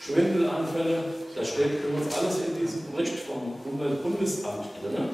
Schwindelanfälle, das steht übrigens alles in diesem Bericht vom Umweltbundesamt drin.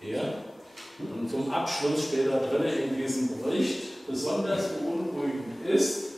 Hier. Und zum Abschluss steht da drin in diesem Bericht, besonders beunruhigend ist,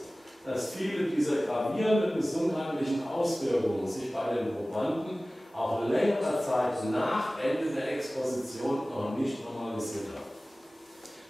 dass viele dieser gravierenden gesundheitlichen Auswirkungen sich bei den Probanden auch längere Zeit nach Ende der Exposition noch nicht normalisiert haben.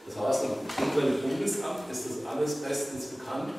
Das heißt, im Umweltbundesamt ist das alles bestens bekannt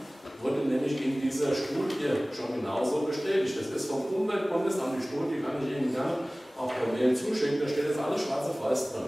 wurde nämlich in dieser Studie schon genauso bestätigt. Das ist vom Umweltbundesamt, die Studie kann ich Ihnen gerne auch per Mail zuschicken, da steht das alles schwarz auf weiß drin.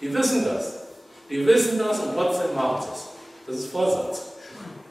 Die wissen das. Die wissen das und trotzdem machen sie es. Das ist Vorsatz.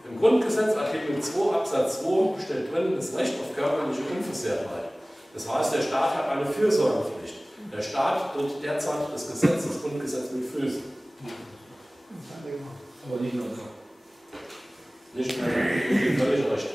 Im Grundgesetz, Artikel 2 Absatz 2, steht drin das Recht auf körperliche Unversehrtheit. Das heißt, der Staat hat eine Fürsorgepflicht. Der Staat tritt derzeit das Gesetz, das Grundgesetz mit Füßen. Aber nicht nur nicht mehr. Völlig recht.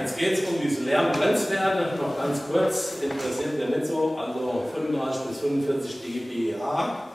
Jetzt geht es um diese Lärmgrenzwerte, noch ganz kurz, interessiert ja nicht so, also 35 bis 45 dBA.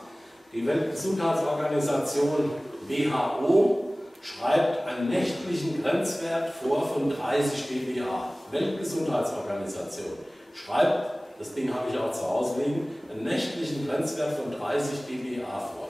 Die Weltgesundheitsorganisation WHO schreibt einen nächtlichen Grenzwert vor von 30 dBA. Weltgesundheitsorganisation schreibt, das Ding habe ich auch zu Hause liegen, einen nächtlichen Grenzwert von 30 dBA vor.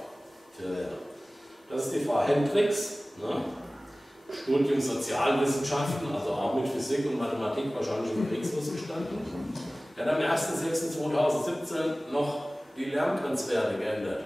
Das ist die Frau Hendricks. Ne? Studium Sozialwissenschaften, also auch mit Physik und Mathematik wahrscheinlich im Kriegslos gestanden. Er hat am 1.6.2017 noch die Lärmgrenzwerte geändert.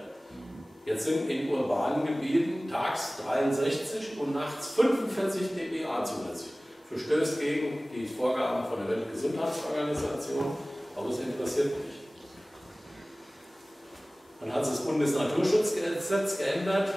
Jetzt sind in urbanen Gebieten tags 63 und nachts 45 dBA zulässig. Verstößt gegen die Vorgaben von der Weltgesundheitsorganisation, aber es interessiert mich. Dann hat sich das Bundesnaturschutzgesetz geändert.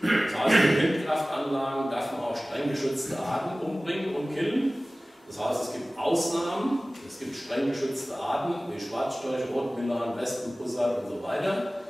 Das heißt, in Windkraftanlagen darf man auch streng geschützte Arten umbringen und killen. Das heißt, es gibt Ausnahmen. Es gibt streng geschützte Arten wie Schwarzstorch, Rotmilan, Wespenbussard und so weiter.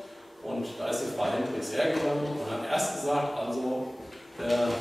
Und da ist die Frau Hendricks hergegangen und hat erst gesagt, also äh,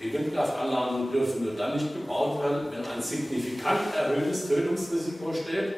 die Windkraftanlagen dürfen nur dann nicht gebaut werden, wenn ein signifikant erhöhtes Tötungsrisiko steht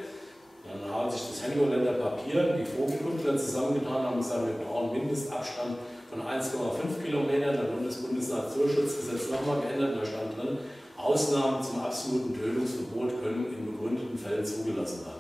Dann haben sich das Helgoländer Papier, die Vogelkundler zusammengetan haben und gesagt, wir brauchen Mindestabstand von 1,5 Kilometern. Dann hat das Bundesnaturschutzgesetz nochmal geändert, da stand drin, Ausnahmen zum absoluten Tötungsverbot können in begründeten Fällen zugelassen werden.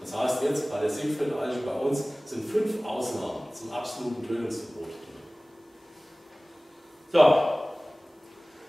Das heißt jetzt bei der Siegfried-Eiche bei uns sind fünf Ausnahmen zum absoluten Tötungsverbot drin. So,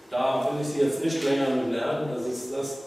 da will ich Sie jetzt nicht länger mit lernen, das ist das,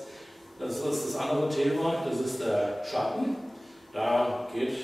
das ist das andere Thema, das ist der Schatten. Da geht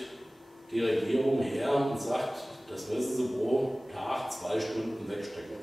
die Regierung her und sagt, das müssen Sie pro Tag zwei Stunden wegstecken.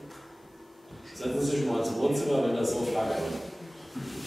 Setzen Sie sich mal ins Wohnzimmer, wenn das so flackert.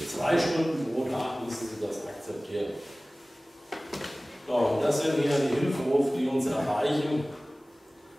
Zwei Stunden pro Tag müssen Sie das akzeptieren. Und das sind hier die Hilferufe, die uns erreichen.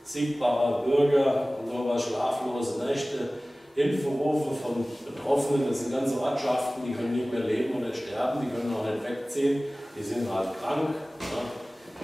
Siegbarer Bürger und sowas, schlaflose Nächte, Hilferufe von Betroffenen, das sind ganze Ortschaften, die können nicht mehr leben und nicht sterben, die können auch nicht wegziehen, die sind halt krank. Ja.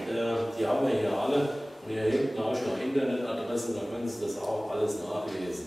Äh, die haben wir hier alle. Und hier hinten habe ich noch Internetadressen, da können Sie das auch alles nachlesen.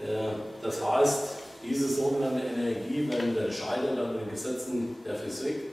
Äh, das heißt, diese sogenannte Energiewende scheitert an den Gesetzen der Physik,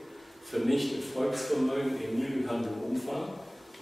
vernichtet Volksvermögen in nie gekanntem Umfang,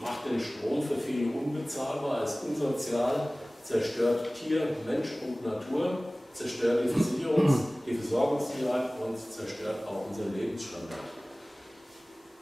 macht den Strom für viele unbezahlbar, ist unsozial, zerstört Tier, Mensch und Natur, zerstört die, Versicherungs-, die Versorgungssicherheit und zerstört auch unseren Lebensstandard.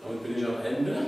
Damit bin ich am Ende.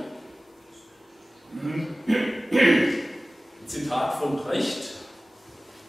Zitat von Brecht.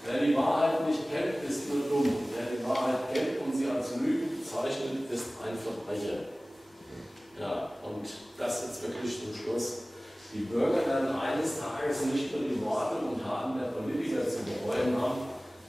Wer die Wahrheit nicht kennt, ist nur dumm. Wer die Wahrheit kennt und sie als Lüge bezeichnet, ist ein Verbrecher. Ja, und das jetzt wirklich zum Schluss. Die Bürger werden eines Tages nicht nur die Worte und Taten der Politiker zu bereuen haben,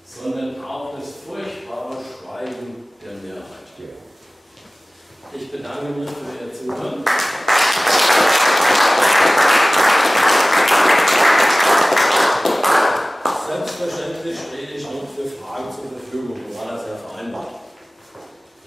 sondern auch das furchtbare Schweigen der Mehrheit. Ich bedanke mich für Ihr Zuhören. Selbstverständlich stehe ich noch für Fragen zur Verfügung, war das ja vereinbart.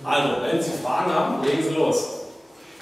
Also, wenn Sie Fragen haben, legen Sie los.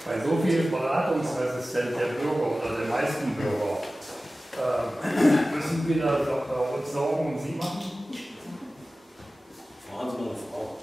Bei so viel Beratungsresistent der Bürger oder der meisten Bürger äh, müssen wir da doch äh, uns Sorgen um sie machen? Fragen Sie meine Frau.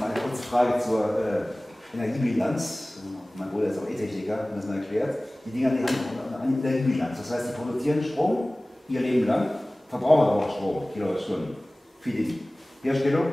Meine kurze Frage zur äh, Energiebilanz. Mein Bruder ist auch E-Techniker, hat mir das mal erklärt. Die Dinger haben eine Energiebilanz. Das heißt, die produzieren Strom ihr Leben lang, verbrauchen aber auch Strom, Kilowattstunden. Für die Herstellung,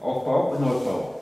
Aufbau und Neubau.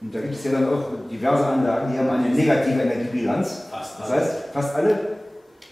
Und da gibt es ja dann auch diverse Anlagen, die haben eine negative Energiebilanz. Fast Das alle. heißt, fast alle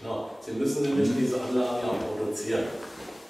Genau. Sie müssen nämlich diese Anlagen ja produzieren.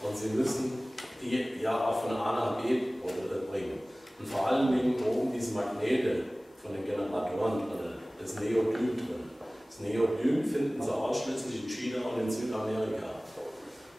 Und Sie müssen die ja auch von A nach B bringen. Und vor allen Dingen oben diese Magnete von den Generatoren drin, das Neodym drin. Das Neodym finden Sie ausschließlich in China und in Südamerika.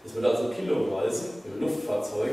Es wird also kiloweise im Luftfahrzeug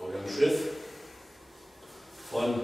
oder im Schiff von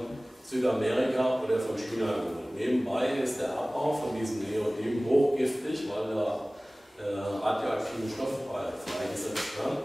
Südamerika oder von China geholt. Nebenbei ist der Abbau von diesem Neodym hochgiftig, weil da äh, radioaktive Stoffe frei- freigesetzt werden.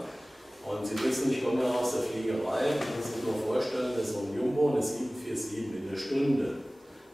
Und Sie wissen, ich komme ja aus der Fliegerei, ich muss sich nur vorstellen, dass so ein Jumbo, eine 747 in der Stunde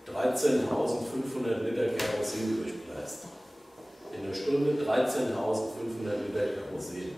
13.500 Liter Kerosin durchbläst. In der Stunde 13.500 Liter Kerosin.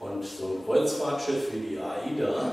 Und so ein Kreuzfahrtschiff wie die AIDA,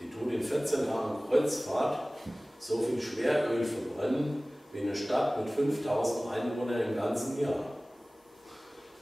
die tut in 14 Tagen Kreuzfahrt so viel Schweröl verbrennen wie eine Stadt mit 5000 Einwohnern im ganzen Jahr.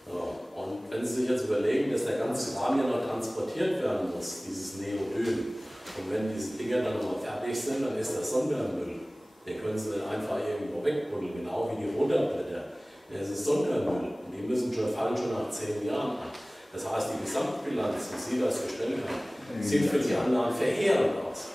Ja, und wenn Sie sich jetzt überlegen, dass der ganze Kram ja noch transportiert werden muss, dieses Neodym, und wenn diese Dinger dann nochmal fertig sind, dann ist das Sondermüll. Den können Sie dann einfach irgendwo wegbuddeln, genau wie die Rotorblätter. Das ist Sondermüll und die müssen schon, fallen schon nach zehn Jahren an. Das heißt, die Gesamtbilanz, wie Sie das gestellt haben, sieht für die Anlagen verheerend aus.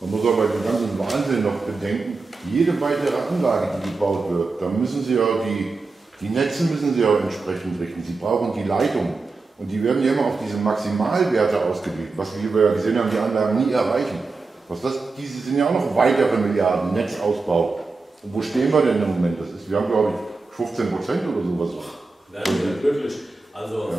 Man muss aber den ganzen Wahnsinn noch bedenken, jede weitere Anlage, die gebaut wird, da müssen Sie ja die, die Netze müssen Sie ja entsprechend richten. Sie brauchen die Leitung. Und die werden ja immer auf diese Maximalwerte ausgelegt, was wir ja gesehen haben, die Anlagen nie erreichen. Was das, diese sind ja auch noch weitere Milliarden Netzausbau. Und wo stehen wir denn im Moment? Das ist, wir haben glaube ich 15 Prozent oder sowas. Werden wir glücklich. Also Ja.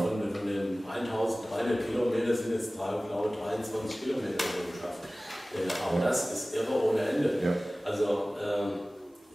von, von den 1300 Kilometer sind jetzt drei, glaube ich, 23 Kilometer so geschafft. Äh, aber das ist irre ohne Ende. Ja. Also ähm,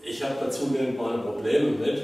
ich habe da zunehmend meine Probleme mit,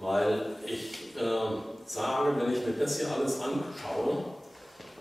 weil ich ähm, sage, wenn ich mir das hier alles anschaue,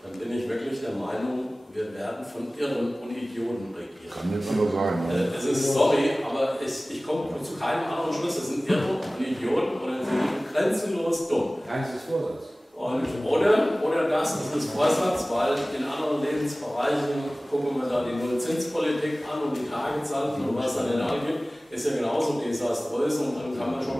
dann bin ich wirklich der Meinung, wir werden von Irren und Idioten regiert. Kann nicht anders sein. Ja. Äh, es ist sorry, aber ich, ich komme zu keinem anderen Schluss. Es sind Irren und Idioten oder sie sind grenzenlos dumm. Keins ist Vorsatz. Und ohne, ohne das ist es Vorsatz, weil in anderen Lebensbereichen gucken wir da die Nullzinspolitik an und die Tagezahlten und was dann in all gibt, ist ja genauso desaströs und dann kann man schon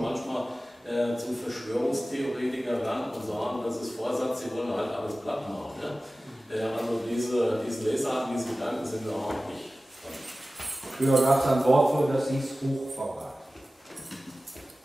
manchmal äh, zum Verschwörungstheoretiker werden und sagen, das ist Vorsatz, sie wollen halt alles platt machen. Ne? Äh, also diese, diese Lesarten, diese Gedanken sind mir auch nicht fremd. Früher gab es ein Wort für das hieß Hochverrat.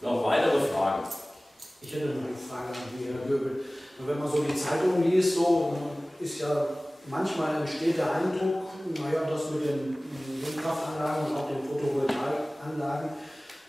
Noch weitere Fragen? Ich hätte noch eine Frage an Sie, Herr Göbel. Wenn man so die Zeitung liest, so ist ja manchmal entsteht der Eindruck, naja, das mit den Windkraftanlagen und auch den Photovoltaikanlagen,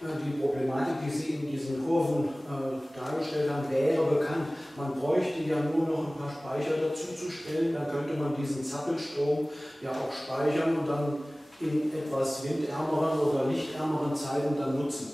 äh, die Problematik, die Sie in diesen Kurven äh, dargestellt haben, wäre bekannt. Man bräuchte ja nur noch ein paar Speicher dazu zu stellen, dann könnte man diesen Zappelstrom ja auch speichern und dann in etwas windärmeren oder lichtärmeren Zeiten dann nutzen.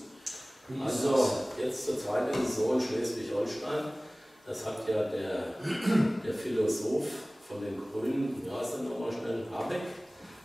Also jetzt zur Zeit ist es so in Schleswig-Holstein, das hat ja der, der Philosoph von den Grünen, ja, ist dann nochmal schnell Habeck,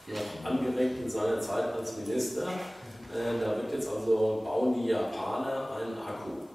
noch angeregt in seiner Zeit als Minister. Äh, da wird jetzt also, bauen die Japaner einen Akku.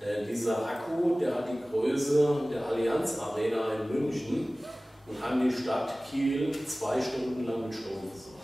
Äh, dieser Akku, der hat die Größe der Allianz Arena in München und kann die Stadt Kiel zwei Stunden lang mit Strom versorgen.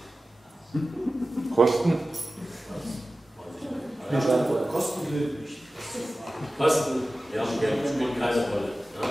Kosten? Weiß ich nicht. Ja, Kosten gilt nicht. Kosten, ja, Geld spielt keine Rolle. Ja.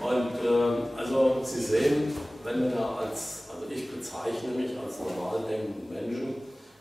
Und äh, also Sie sehen, wenn wir da als, also ich bezeichne mich als normal denkenden Menschen,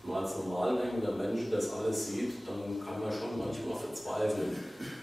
mal als normal denkender Mensch das alles sieht, dann kann man schon manchmal verzweifeln.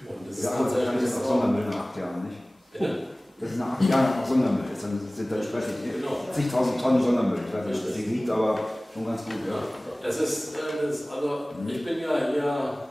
Und das Ja, ist aber das tatsächlich ist auch Sondermüll nach acht Jahren, nicht? Bitte? Das ist nach acht Jahren auch Sondermüll. Jetzt sind da, ich weiß nicht, Genau. zigtausend Tonnen Sondermüll. Ich weiß nicht, das hier liegt, aber schon ganz gut. Ja, das ist, äh, das, also ich bin ja hier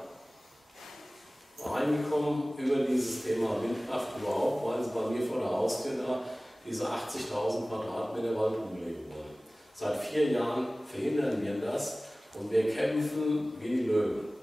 reingekommen über dieses Thema Windkraft überhaupt, weil sie bei mir vor der Haustür da diese 80.000 Quadratmeter Wald umlegen wollen. Seit vier Jahren verhindern wir das und wir kämpfen wie die Löwen.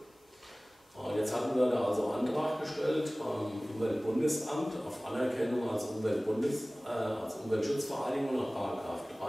Und jetzt hatten wir da also Antrag gestellt beim Umweltbundesamt auf Anerkennung als, Umweltbundes, äh, als Umweltschutzvereinigung nach Paragraph 3.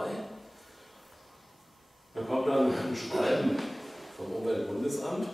Da kommt dann ein Schreiben vom Umweltbundesamt.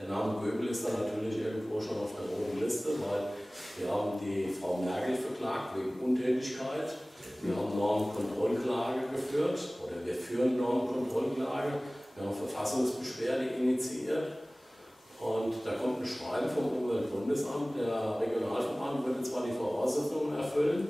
Der Name Göbel ist da natürlich irgendwo schon auf der roten Liste, weil wir haben die Frau Merkel verklagt wegen Untätigkeit. Wir haben Normkontrollklage geführt oder wir führen Normkontrollklage. Wir haben Verfassungsbeschwerde initiiert. Und da kommt ein Schreiben vom Umweltbundesamt, der Regionalverband würde zwar die Voraussetzungen erfüllen,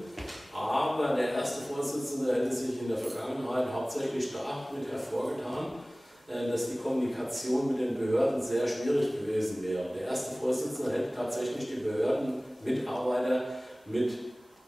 aber der erste Vorsitzende hätte sich in der Vergangenheit hauptsächlich damit hervorgetan, dass die Kommunikation mit den Behörden sehr schwierig gewesen wäre. Der erste Vorsitzende hätte tatsächlich die Behördenmitarbeiter mit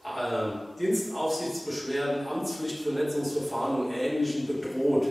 äh, Dienstaufsichtsbeschwerden, Amtspflichtverletzungsverfahren und Ähnlichem bedroht.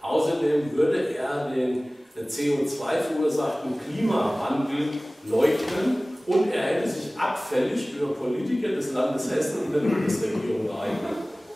Außerdem würde er den CO2 verursachten Klimawandel leugnen und er hätte sich abfällig über Politiker des Landes Hessen und der Bundesregierung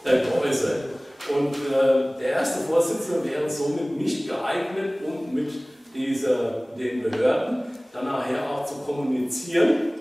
äh, geäußert. Und äh, der erste Vorsitzende wäre somit nicht geeignet, um mit dieser, den Behörden dann nachher auch zu kommunizieren.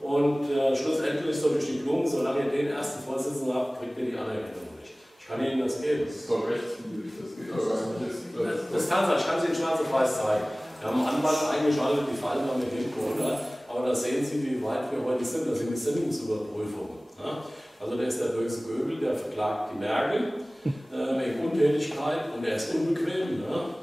Und äh, schlussendlich so durch die Blumen, solange ihr den ersten Vorsitzenden habt, kriegt ihr die Anerkennung nicht. Ich kann Ihnen das geben. Das ist doch rechtswidrig, das geht aber nicht. Das, das kann sein, ich kann es Ihnen schwarz auf weiß zeigen. Wir haben einen Anwalt eingeschaltet, die fallen da mit Info runter, aber da sehen Sie, wie weit wir heute sind. Das sind die Sinnungsüberprüfungen. Ja? Also da ist der böse Göbel, der verklagt die Merkel äh, wegen Untätigkeit und er ist unbequem. Ne?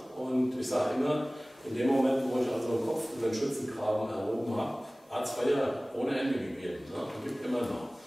Und ich sage immer, in dem Moment, wo ich also den Kopf über den Schützengraben erhoben habe, hat es Feuer ohne Ende gegeben. Ne? Und gibt immer noch.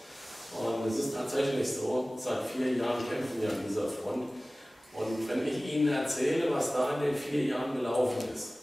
Und es ist tatsächlich so, seit vier Jahren kämpfen wir an dieser Front. Und wenn ich Ihnen erzähle, was da in den vier Jahren gelaufen ist,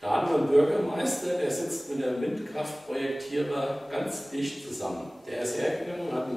da haben wir einen Bürgermeister, der sitzt mit dem Windkraftprojektierer ganz dicht zusammen. Der ist hergegangen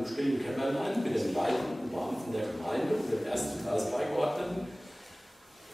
einem stillen Kämmerlein mit den leitenden Beamten der Gemeinde und dem ersten Kreisbeigeordneten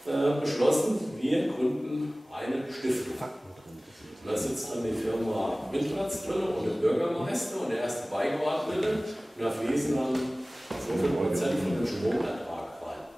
äh, beschlossen, wir gründen eine Stiftung. Da sitzt dann die Firma Windplatz drin und der Bürgermeister und der erste Beigeordnete und da fließen dann so viel Prozent von dem Stromertrag rein.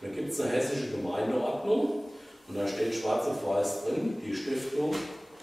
Und dann gibt es eine hessische Gemeindeordnung und da steht schwarz auf weiß drin, die Stiftung,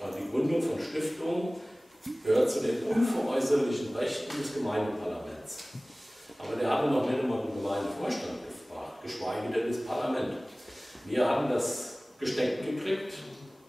also die Gründung von Stiftungen gehört zu den unveräußerlichen Rechten des Gemeindeparlaments. Aber der hatte noch nicht einmal den Gemeindevorstand gefragt, geschweige denn das Parlament. Wir haben das gesteckt gekriegt,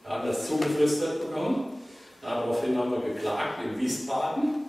haben das zugeflüstert bekommen. Daraufhin haben wir geklagt in Wiesbaden.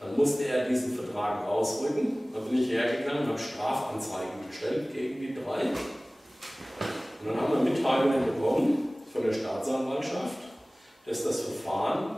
Dann musste er diesen Vertrag rausrücken. Dann bin ich hergegangen und habe Strafanzeigen gestellt gegen die drei. Und dann haben wir Mitteilungen bekommen von der Staatsanwaltschaft, dass das Verfahren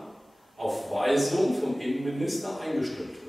auf Weisung vom Innenminister eingestellt wird.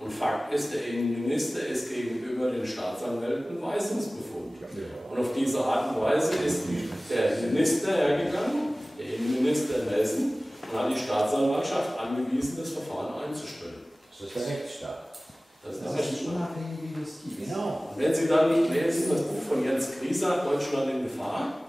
Und Fakt ist, der Innenminister ist gegenüber den Staatsanwälten weisungsbefugt. Und auf diese Art und Weise ist der Minister hergegangen, der Innenminister Nelson, und hat die Staatsanwaltschaft angewiesen, das Verfahren einzustellen. Das ist der Rechtsstaat. Das ist Das ist unabhängige Justiz. Genau. Und wenn Sie dann lesen, das Buch von Jens Grieser, Deutschland in Gefahr,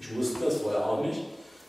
ich wusste das vorher auch nicht,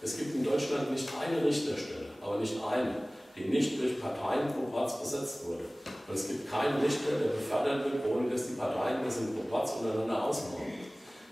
es gibt in Deutschland nicht eine Richterstelle, aber nicht eine, die nicht durch Parteien Probats besetzt wurde. Und es gibt keinen Richter, der befördert wird, ohne dass die Parteien das in Probats untereinander ausmachen.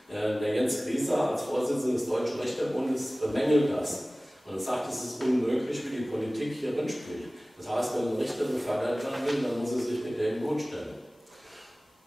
Äh, Der Jens Grieser als Vorsitzender des Deutschen Richterbundes bemängelt das und sagt, es ist unmöglich, wie die Politik hier spielt. Das heißt, wenn ein Richter befördert werden will, dann muss er sich mit dem gut stellen.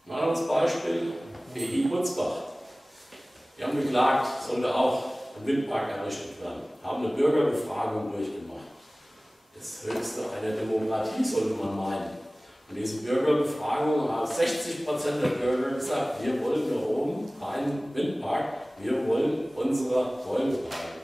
Ein anderes Beispiel, BI Butzbach. Die haben geklagt, sollte auch ein Windpark errichtet werden, haben eine Bürgerbefragung durchgemacht. Das höchste einer Demokratie sollte man meinen. Und diese Bürgerbefragung haben 60 Prozent der Bürger gesagt, wir wollen da oben keinen Windpark, wir wollen unsere Bäume behalten.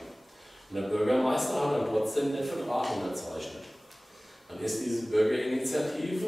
Und der Bürgermeister hat dann trotzdem den Vertrag unterzeichnet. Dann ist diese Bürgerinitiative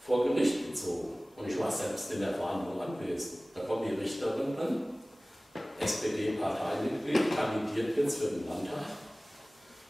vor Gericht gezogen. Und ich war selbst in der Verhandlung anwesend. Da kommt die Richterin an, SPD-Parteimitglied, kandidiert jetzt für den Landtag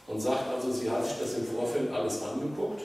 und sagt also, sie hat sich das im Vorfeld alles angeguckt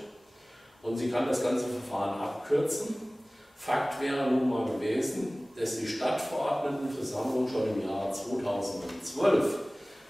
und sie kann das ganze Verfahren abkürzen. Fakt wäre nun mal gewesen, dass die Stadtverordnetenversammlung schon im Jahr 2012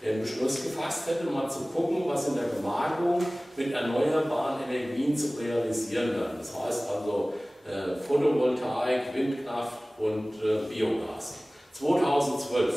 den Beschluss gefasst hätte, mal zu gucken, was in der Gemarkung mit erneuerbaren Energien zu realisieren wäre. Das heißt also äh, Photovoltaik, Windkraft und äh, Biogas. 2012.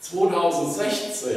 2016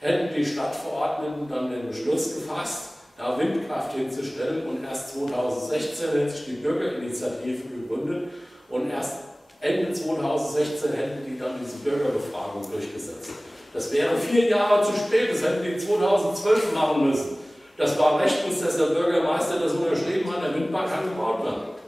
hätten die Stadtverordneten dann den Beschluss gefasst, da Windkraft hinzustellen und erst 2016 hätte sich die Bürgerinitiative gegründet und erst Ende 2016 hätten die dann diese Bürgerbefragung durchgesetzt. Das wäre vier Jahre zu spät, das hätten die 2012 machen müssen. Das war rechtens, dass der Bürgermeister das unterschrieben hat, der Windpark kann gebaut werden.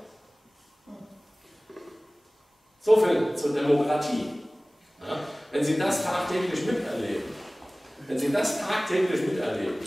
So viel zur Demokratie. Ja? Wenn Sie das tagtäglich miterleben, wenn Sie das tagtäglich miterleben,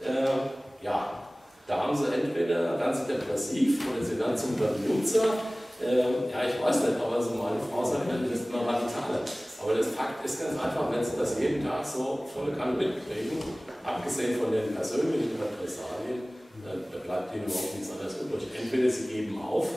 äh, ja, da haben Sie entweder ganz depressiv oder Sie werden zum Benutzer. Äh, ja, ich weiß nicht, aber so meine Frau sagt, das ist immer radikaler. Aber das Fakt ist ganz einfach, wenn Sie das jeden Tag so volle Kanne mitkriegen, abgesehen von den persönlichen Repressalien, da bleibt Ihnen überhaupt nichts anderes übrig. Entweder Sie geben auf,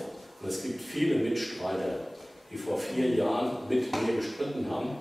und es gibt viele Mitstreiter, die vor vier Jahren mit mir gestritten haben,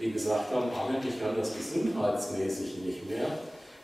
die gesagt haben, Armin, ich kann das gesundheitsmäßig nicht mehr,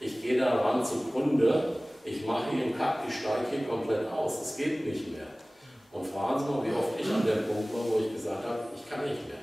ich gehe daran zugrunde, ich mache hier einen Cut, ich steige hier komplett aus, es geht nicht mehr. Und fragen Sie mal, wie oft ich an dem Punkt war, wo ich gesagt habe, ich kann nicht mehr.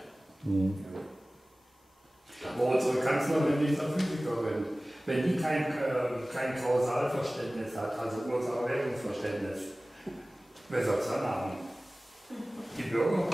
Aber unsere Kanzlerin ist eine Physikerin. Wenn die kein, äh, kein Kausalverständnis hat, also Ursache-Wirkungsverständnis, wer soll es dann haben? Die Bürger?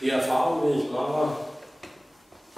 Die Erfahrung, die ich mache,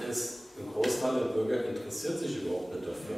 ist, ein Großteil der Bürger interessiert sich überhaupt nicht dafür.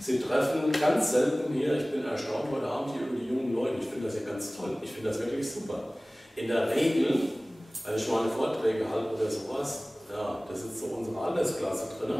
Sie treffen ganz selten hier, ich bin erstaunt heute Abend hier über die jungen Leute, ich finde das ja ganz toll, ich finde das wirklich super. In der Regel, wenn ich meine Vorträge halte oder sowas, ja, da sitzt so unsere Altersklasse drin,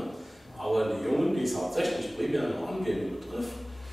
aber die Jungen, die es hauptsächlich primär noch Angehen betrifft,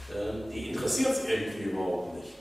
äh, die interessiert es irgendwie überhaupt nicht.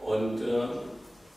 Und äh,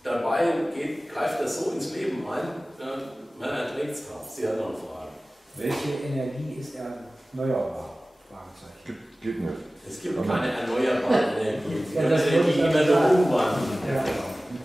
dabei geht, greift das so ins Leben ein, äh, man erträgt es kaum. Sie hat noch eine Frage. Welche Energie ist erneuerbar? Fragezeichen. Geht, geht nicht. Es gibt keine erneuerbare Energie. Die Ja, das Energie immer nur umwandeln. Ja.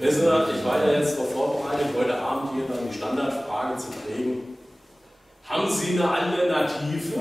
Wissen Sie, ich war ja jetzt darauf vorbereitet, heute Abend hier dann die Standardfrage zu kriegen. Haben Sie eine Alternative?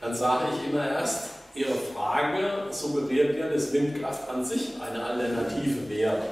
Dann sage ich immer erst, Ihre Frage suggeriert ja, dass Windkraft an sich eine Alternative wäre.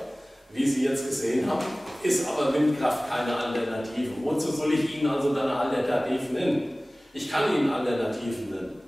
Wie Sie jetzt gesehen haben, ist aber Windkraft keine Alternative. Wozu soll ich Ihnen also dann eine Alternative nennen? Ich kann Ihnen Alternativen nennen.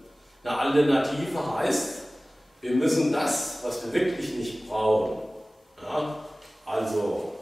Eine Alternative heißt, Wir müssen das, was wir wirklich nicht brauchen, ja, also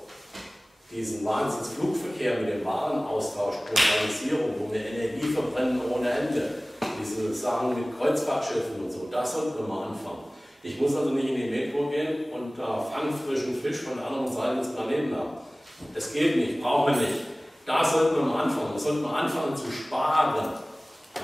diesen Wahnsinnsflugverkehr mit dem Warenaustausch, Globalisierung, wo wir Energie verbrennen ohne Ende, diese Sachen mit Kreuzfahrtschiffen und so, das sollten wir mal anfangen. Ich muss also nicht in die Metro gehen und da fangfrischen Fisch von der anderen Seite des Planeten haben. Das geht nicht, brauchen wir nicht. Da sollten wir mal anfangen. Da sollten wir anfangen zu sparen.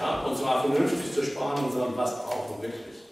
Ja, und zwar vernünftig zu sparen und sagen, was brauchen wir wirklich.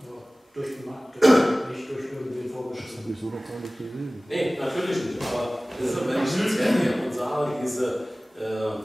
Also durch die Markt, nicht durch irgendwie vorgeschrieben. Wieso noch gar nicht gesehen? Nee, natürlich nicht. Aber das ist, wenn ich jetzt hergehe und sage, diese, äh,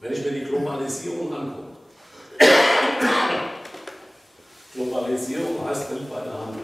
wenn ich mir die Globalisierung angucke, Globalisierung heißt weltweiter Handel.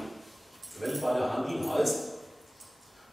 Weltweiter Handel heißt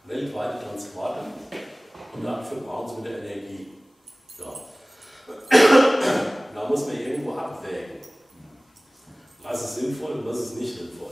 weltweite Transporte und dafür brauchen sie wieder Energie. Ja. Da muss man irgendwo abwägen. Was ist sinnvoll und was ist nicht sinnvoll.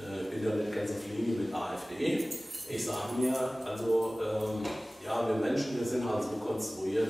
Äh, Ich bin ja nicht ganz auf Linie mit AfD. Ich sage mir, also, ähm, ja, wir Menschen, wir sind halt so konstruiert,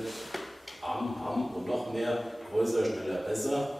am, am und noch mehr, größer, schneller, besser.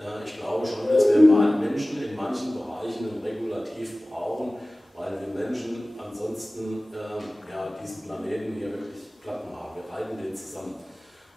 Äh, ich glaube schon, dass wir Menschen in manchen Bereichen ein Regulativ brauchen, weil wir Menschen ansonsten ähm, ja, diesen Planeten hier wirklich platt machen. Wir halten den zusammen.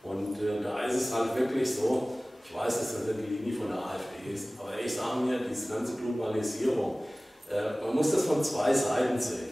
Und äh, da ist es halt wirklich so, ich weiß, dass das nicht die Linie von der AfD ist, aber ich sage mir, diese ganze Globalisierung, äh, man muss das von zwei Seiten sehen.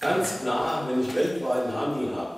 Ganz klar, wenn ich weltweiten Handel habe,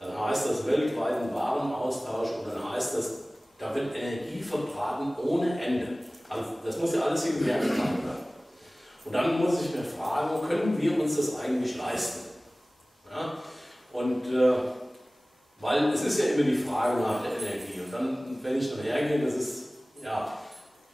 dann heißt das weltweiten Warenaustausch und dann heißt das, da wird Energie verbraten ohne Ende. Also das muss ja alles in Wert gebracht werden. Und dann muss ich mir fragen, können wir uns das eigentlich leisten? Ja? Und äh, weil es ist ja immer die Frage nach der Energie. Und dann, wenn ich dann hergehe, das ist ja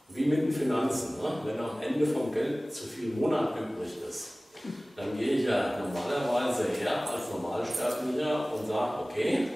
wie mit den Finanzen. Ne? Wenn am Ende vom Geld zu viel Monat übrig ist, dann gehe ich ja normalerweise her als Normalsterblicher und sage, okay,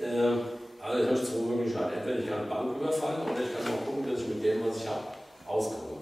äh, also ich habe zwei Möglichkeiten. Entweder ich kann eine Bank überfallen oder ich kann mal gucken, dass ich mit dem, was ich habe, auskomme.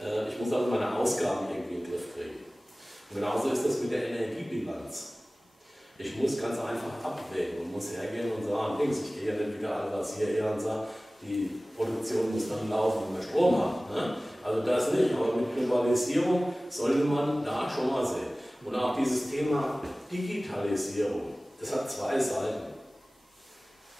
Äh, ich muss also meine Ausgaben irgendwie in den Griff kriegen. Und genauso ist das mit der Energiebilanz. Ich muss ganz einfach abwägen und muss hergehen und sagen, links, ich gehe ja nicht wieder alles hier her und sage, die Produktion muss dann laufen, wenn wir Strom haben. Ne? Also das nicht, aber mit Globalisierung sollte man da schon mal sehen. Und auch dieses Thema Digitalisierung, das hat zwei Seiten.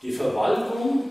Die Verwaltung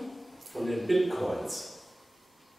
von den Bitcoins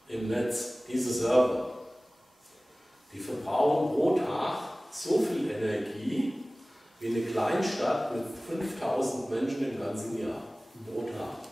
im Netz, diese Server, die verbrauchen pro Tag so viel Energie wie eine Kleinstadt mit 5000 Menschen im ganzen Jahr pro Tag.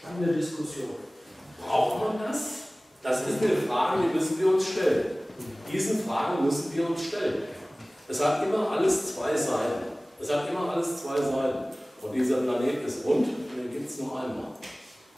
Spannende Diskussion. Braucht man das? Das ist eine Frage, die müssen wir uns stellen. Diesen Fragen müssen wir uns stellen. Es hat immer alles zwei Seiten. Es hat immer alles zwei Seiten. Und dieser Planet ist rund und den gibt es nur einmal.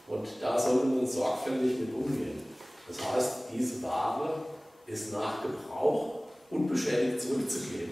Und da sollten wir uns sorgfältig mit umgehen. Das heißt, diese Ware ist nach Gebrauch unbeschädigt zurückzugeben.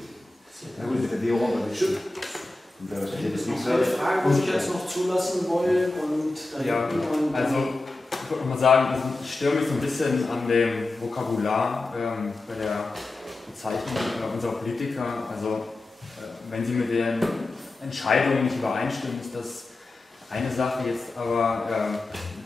Na gut, mit der Währung aber nicht. Und da Da steht gibt jetzt es noch nichts eine da. Frage, die ich jetzt noch zulassen wollen. Und da Ja, hinten und Also, ich würde mal sagen, also ich störe mich so ein bisschen an dem Vokabular ähm, bei der Bezeichnung äh, unserer Politiker. Also, äh, wenn sie mit den Entscheidungen nicht übereinstimmen, ist das eine Sache. Jetzt aber ähm,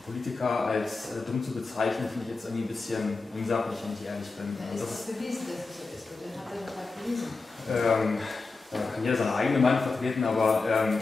Politiker als äh, dumm zu bezeichnen, finde ich jetzt irgendwie ein bisschen unsachlich, wenn ich ehrlich bin. Ja, ist es bewiesen, dass es so ist? Und dann hat er doch mal bewiesen. ähm, da kann jeder seine eigene Meinung vertreten, aber ähm,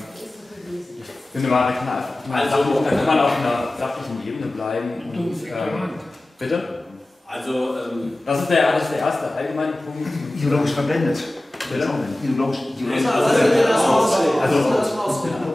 Ich finde mal, da kann, man einfach, Also- also, da kann man auf einer sachlichen Ebene bleiben. Und, ähm, bitte? Also, ähm, Das ist, der, das ist der erste allgemeine Punkt. Ideologisch verblendet. Ideologisch, ideologisch Also, also, verblendet.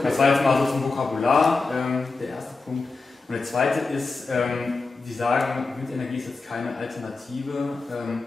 das war jetzt mal so zum Vokabular, ähm, der erste Punkt. Und der zweite ist, ähm, Sie sagen, Windenergie ist jetzt keine Alternative. Ähm,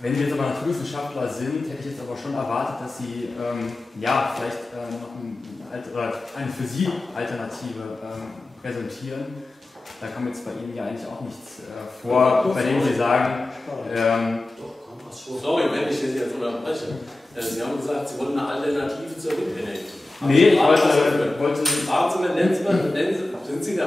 wenn Sie jetzt aber Naturwissenschaftler sind, hätte ich jetzt aber schon erwartet, dass Sie ähm, ja vielleicht äh, noch ein, eine für Sie Alternative ähm, präsentieren. Da kam jetzt bei Ihnen ja eigentlich auch nichts äh, vor, bei dem Sie sagen, ähm, Doch, kommt was vor. sorry, wenn ich das jetzt unterbreche. Äh, Sie haben gesagt, Sie wollen eine Alternative zur Windenergie. nee, ich Sie wollte, Fragen? wollte Fragen Sie nennen Sie nennen Sie, sind Sie der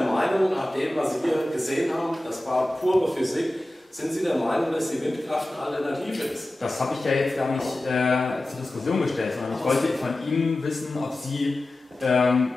Meinung, nach dem, was Sie hier gesehen haben, das war pure Physik, sind Sie der Meinung, dass die Windkraft eine Alternative ist? Das habe ich ja jetzt gar nicht äh, zur Diskussion gestellt, sondern ich wollte von Ihnen wissen, ob Sie, ähm,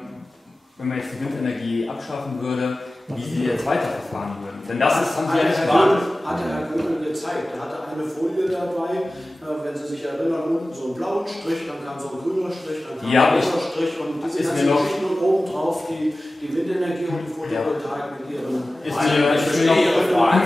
wenn man jetzt die Windenergie abschaffen würde, wie sie jetzt weiterverfahren würden. Denn das ist, haben sie ja nicht. Göbel- Hatte Herr Göbel gezeigt. Er hatte eine Folie dabei, äh, wenn Sie sich erinnern, unten so einen blauen Strich, dann kam so ein grüner Strich, dann kam Ja, ein roter Strich und diese ganzen Geschichten und oben drauf die, die Windenergie und die Photovoltaik mit ihren... Ist mir, ich verstehe Ihre noch, Frage.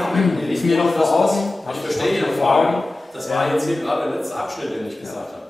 ist mir noch vor Augen. Ich verstehe Ihre Frage. Das war jetzt hier gerade der letzte Abschnitt, den ich gesagt habe.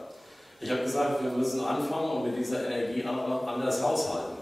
Ich habe gesagt, wir müssen anfangen und mit dieser Energie an- anders haushalten.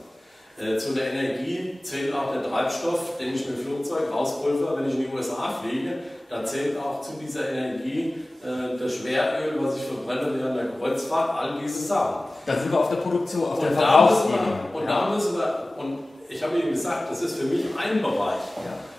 Äh, zu der Energie zählt auch der Treibstoff, den ich mit dem Flugzeug rauspulver, wenn ich in die USA fliege. Da zählt auch zu dieser Energie äh, das Schweröl, was ich verbrenne während der Kreuzfahrt, all diese Sachen. Da sind wir auf der Produktion, auf der Und müssen Verbrauchsebene. und da müssen wir, und ich habe Ihnen gesagt, das ist für mich ein Bereich.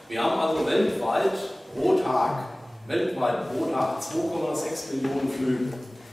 Wir haben also weltweit pro Tag, weltweit pro Tag 2,6 Millionen Flüge.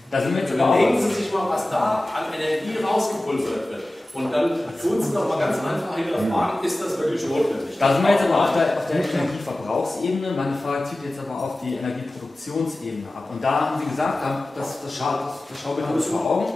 Da sind wir Überlegen. Sie sich mal, was da an Energie rausgepulvert wird. Und dann tun Sie doch mal ganz einfach hinterfragen, ist das wirklich notwendig? Da sind wir jetzt aber auf der, auf der Energieverbrauchsebene. Meine Frage zieht jetzt aber auf die Energieproduktionsebene ab. Und da haben Sie gesagt, haben- das, das, Schau, das Schaubild haben wir vor Augen.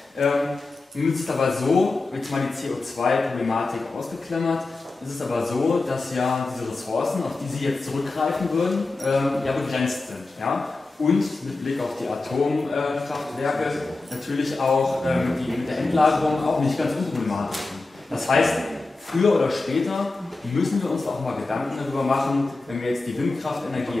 Ähm, nun ist es aber so, jetzt mal die CO2-Problematik ausgeklammert, ist es aber so, dass ja diese Ressourcen, auf die Sie jetzt zurückgreifen würden, ähm, ja begrenzt sind. Ja? Und mit Blick auf die Atomkraftwerke natürlich auch ähm, die mit der Endlagerung auch nicht ganz unproblematisch sind. Das heißt, früher oder später müssen wir uns auch mal Gedanken darüber machen, wenn wir jetzt die Windkraftenergie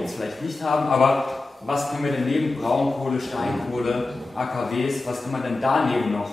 jetzt vielleicht nicht haben, aber was können wir denn neben Braunkohle, Steinkohle, AKWs, was kann man denn daneben noch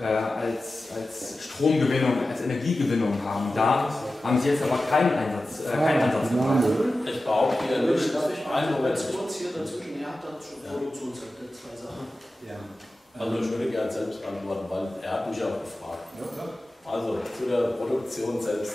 äh, als, als Stromgewinnung, als Energiegewinnung haben? Da haben Sie jetzt aber keinen Einsatz, äh, keinen Ansatz gemacht. Ich behaupte hier nicht, Darf ich einen. Moment kurz hier dazwischen? Produktionsseite zwei Sachen. Also ich würde gerne selbst antworten, weil er hat mich auch gefragt. Also zu der Produktion selbst.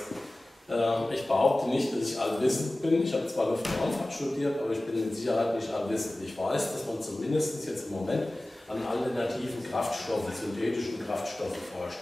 Ähm, Ich behaupte nicht, dass ich allwissend bin. Ich habe zwar Luft- und Raumfahrt studiert, aber ich bin mit Sicherheit nicht allwissend. Ich weiß, dass man zumindest jetzt im Moment an alternativen Kraftstoffen, synthetischen Kraftstoffen forscht.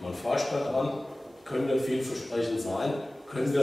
Man forscht daran, könnte vielversprechend sein, können wir